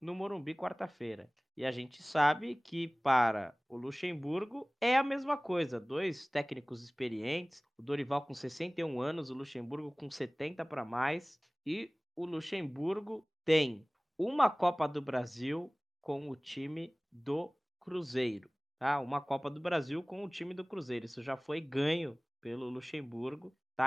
no Morumbi quarta-feira. E a gente sabe que para o Luxemburgo é a mesma coisa. Dois técnicos experientes, o Dorival com 61 anos, o Luxemburgo com 70 para mais. E o Luxemburgo tem uma Copa do Brasil com o time do Cruzeiro. Tá? Uma Copa do Brasil com o time do Cruzeiro. Isso já foi ganho pelo Luxemburgo. Tá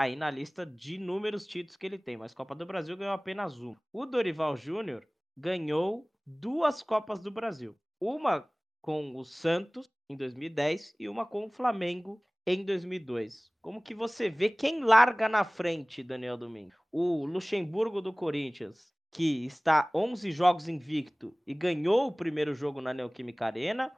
aí na lista de inúmeros títulos que ele tem, mas Copa do Brasil ganhou apenas um. O Dorival Júnior ganhou duas Copas do Brasil. Uma com o Santos em 2010 e uma com o Flamengo em 2002. Como que você vê quem larga na frente, Daniel Domingo? O Luxemburgo do Corinthians, que está 11 jogos invicto e ganhou o primeiro jogo na Neoquímica Arena,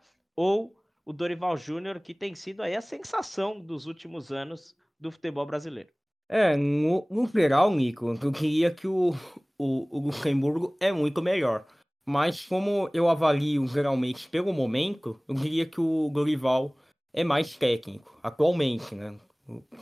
ou o Dorival Júnior, que tem sido aí a sensação dos últimos anos do futebol brasileiro? É, no, no geral, Nico, eu queria que o, o, o Luxemburgo é muito melhor. Mas como eu avalio geralmente pelo momento, eu diria que o Dorival é mais técnico, atualmente, né?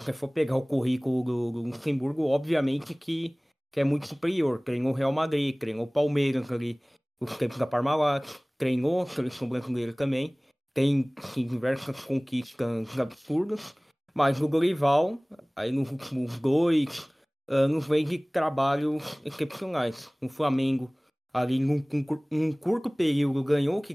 Se for pegar o currículo do, do Luxemburgo, obviamente que que é muito superior. Treinou o Real Madrid, treinou o Palmeiras ali, os tempos da Parmalat, treinou a seleção brasileira também. Tem sim, diversas conquistas absurdas, mas o Dorival, aí nos últimos dois anos, vem de trabalhos excepcionais. No Flamengo, ali num, num curto período, ganhou o que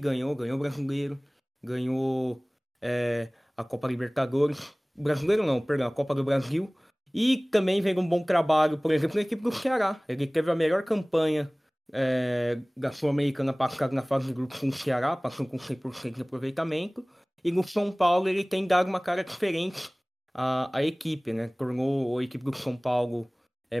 ganhou, ganhou o brasileiro, ganhou é, a Copa Libertadores. Brasileiro não, perdão, a Copa do Brasil e também vem um bom trabalho, por exemplo, na equipe do Ceará. Ele teve a melhor campanha é, da Sul-Americana passada na fase de grupos com o Ceará, passando com 100% de aproveitamento. E no São Paulo ele tem dado uma cara diferente à, à equipe, né? Tornou a equipe do São Paulo é,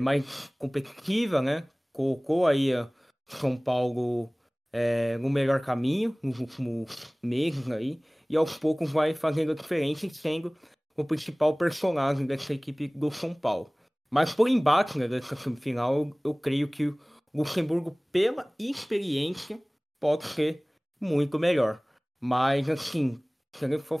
mais competitiva, né? Colocou aí a São Paulo é, no melhor caminho nos últimos meses aí. E aos poucos vai fazendo a diferença sendo o principal personagem dessa equipe do São Paulo. Mas por embate né, dessa semifinal, eu, eu creio que o Luxemburgo, pela experiência, pode ser muito melhor. Mas, assim, se a gente for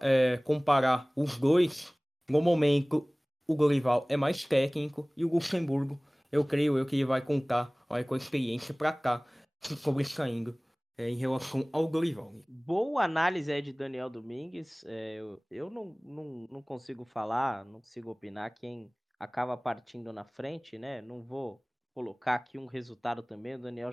é, comparar os dois, no momento, o Dorival é mais técnico e o Luxemburgo, eu creio eu que ele vai contar olha, com a experiência para cá, se sobressaindo é, em relação ao Dorival. Boa análise aí de Daniel Domingues. É, eu eu não, não, não consigo falar, não consigo opinar quem acaba partindo na frente, né? Não vou colocar aqui um resultado também. O Daniel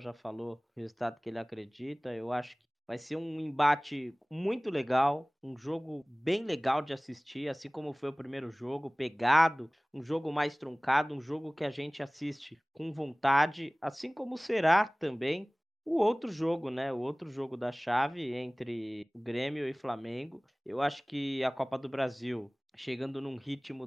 já falou o resultado que ele acredita. Eu acho que vai ser um embate muito legal, um jogo bem legal de assistir, assim como foi o primeiro jogo, pegado, um jogo mais truncado, um jogo que a gente assiste com vontade, assim como será também o outro jogo, né? O outro jogo da chave entre Grêmio e Flamengo. Eu acho que a Copa do Brasil, chegando num ritmo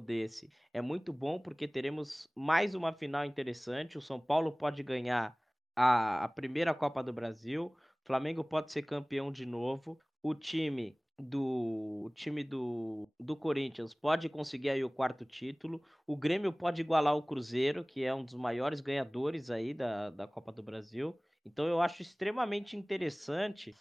desse, é muito bom porque teremos mais uma final interessante. O São Paulo pode ganhar a, a primeira Copa do Brasil. Flamengo pode ser campeão de novo. O time do o time do, do Corinthians pode conseguir aí o quarto título. O Grêmio pode igualar o Cruzeiro, que é um dos maiores ganhadores aí da, da Copa do Brasil. Então eu acho extremamente interessante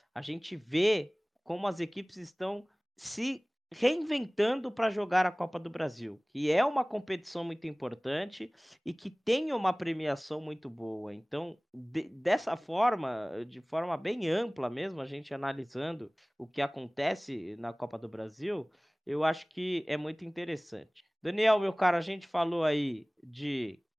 a gente ver como as equipes estão se reinventando para jogar a Copa do Brasil, que é uma competição muito importante e que tem uma premiação muito boa. Então, de, dessa forma, de forma bem ampla mesmo, a gente analisando o que acontece na Copa do Brasil, eu acho que é muito interessante. Daniel, meu cara, a gente falou aí de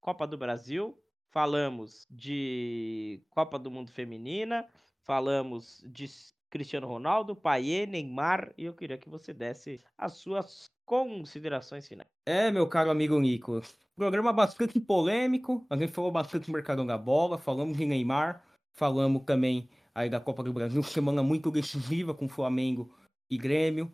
Copa do Brasil, falamos de Copa do Mundo Feminina, falamos de Cristiano Ronaldo, Paier, Neymar, e eu queria que você desse as suas considerações finais. É, meu caro amigo Nico, programa bastante polêmico, a gente falou bastante do mercado da bola, falamos de Neymar, falamos também aí da Copa do Brasil, semana muito decisiva com Flamengo e Grêmio,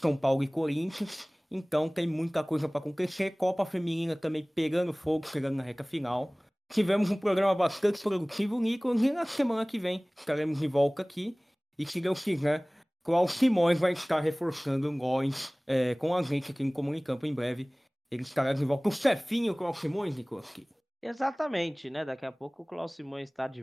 São Paulo e Corinthians, então tem muita coisa para acontecer, Copa Feminina também pegando fogo, chegando na reta final. Tivemos um programa bastante produtivo, Nico, e na semana que vem estaremos de volta aqui e se Deus quiser, Klaus Simões vai estar reforçando nós é, com a gente aqui no Comunicampo em breve. Ele estará de volta. O chefinho Klaus Simões, Nikoski. Exatamente, né? Daqui a pouco o Klaus Simões está de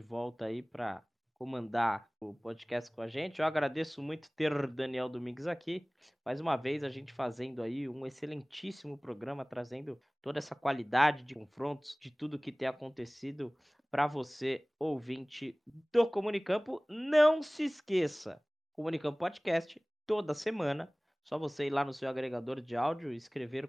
volta aí para comandar o podcast com a gente. Eu agradeço muito ter Daniel Domingues aqui. Mais uma vez a gente fazendo aí um excelentíssimo programa, trazendo toda essa qualidade de confrontos, de tudo que tem acontecido para você, ouvinte do Comunicampo. Não se esqueça, Comunicampo Podcast, toda semana. Só você ir lá no seu agregador de áudio e escrever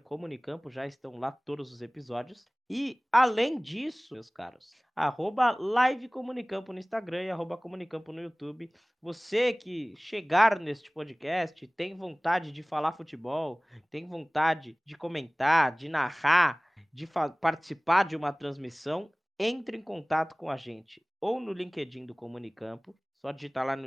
Comunicampo, já estão lá todos os episódios. E, além disso, meus caros, arroba Live Comunicampo no Instagram e arroba Comunicampo no YouTube. Você que chegar neste podcast, tem vontade de falar futebol, tem vontade de comentar, de narrar, de participar de uma transmissão, entre em contato com a gente ou no LinkedIn do Comunicampo, só digitar lá no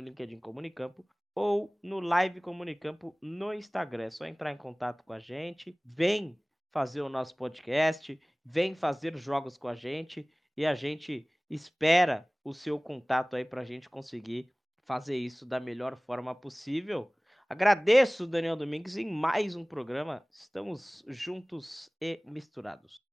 LinkedIn Comunicampo, ou no Live Comunicampo no Instagram. É só entrar em contato com a gente, vem fazer o nosso podcast, vem fazer jogos com a gente e a gente espera o seu contato aí para a gente conseguir fazer isso da melhor forma possível. Agradeço, Daniel Domingues, em mais um programa. Estamos juntos e misturados.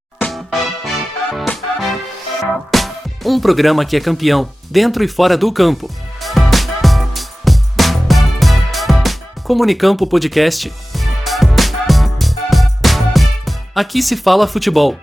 Um programa que é campeão, dentro e fora do campo. Comunicampo Podcast. Aqui se fala futebol.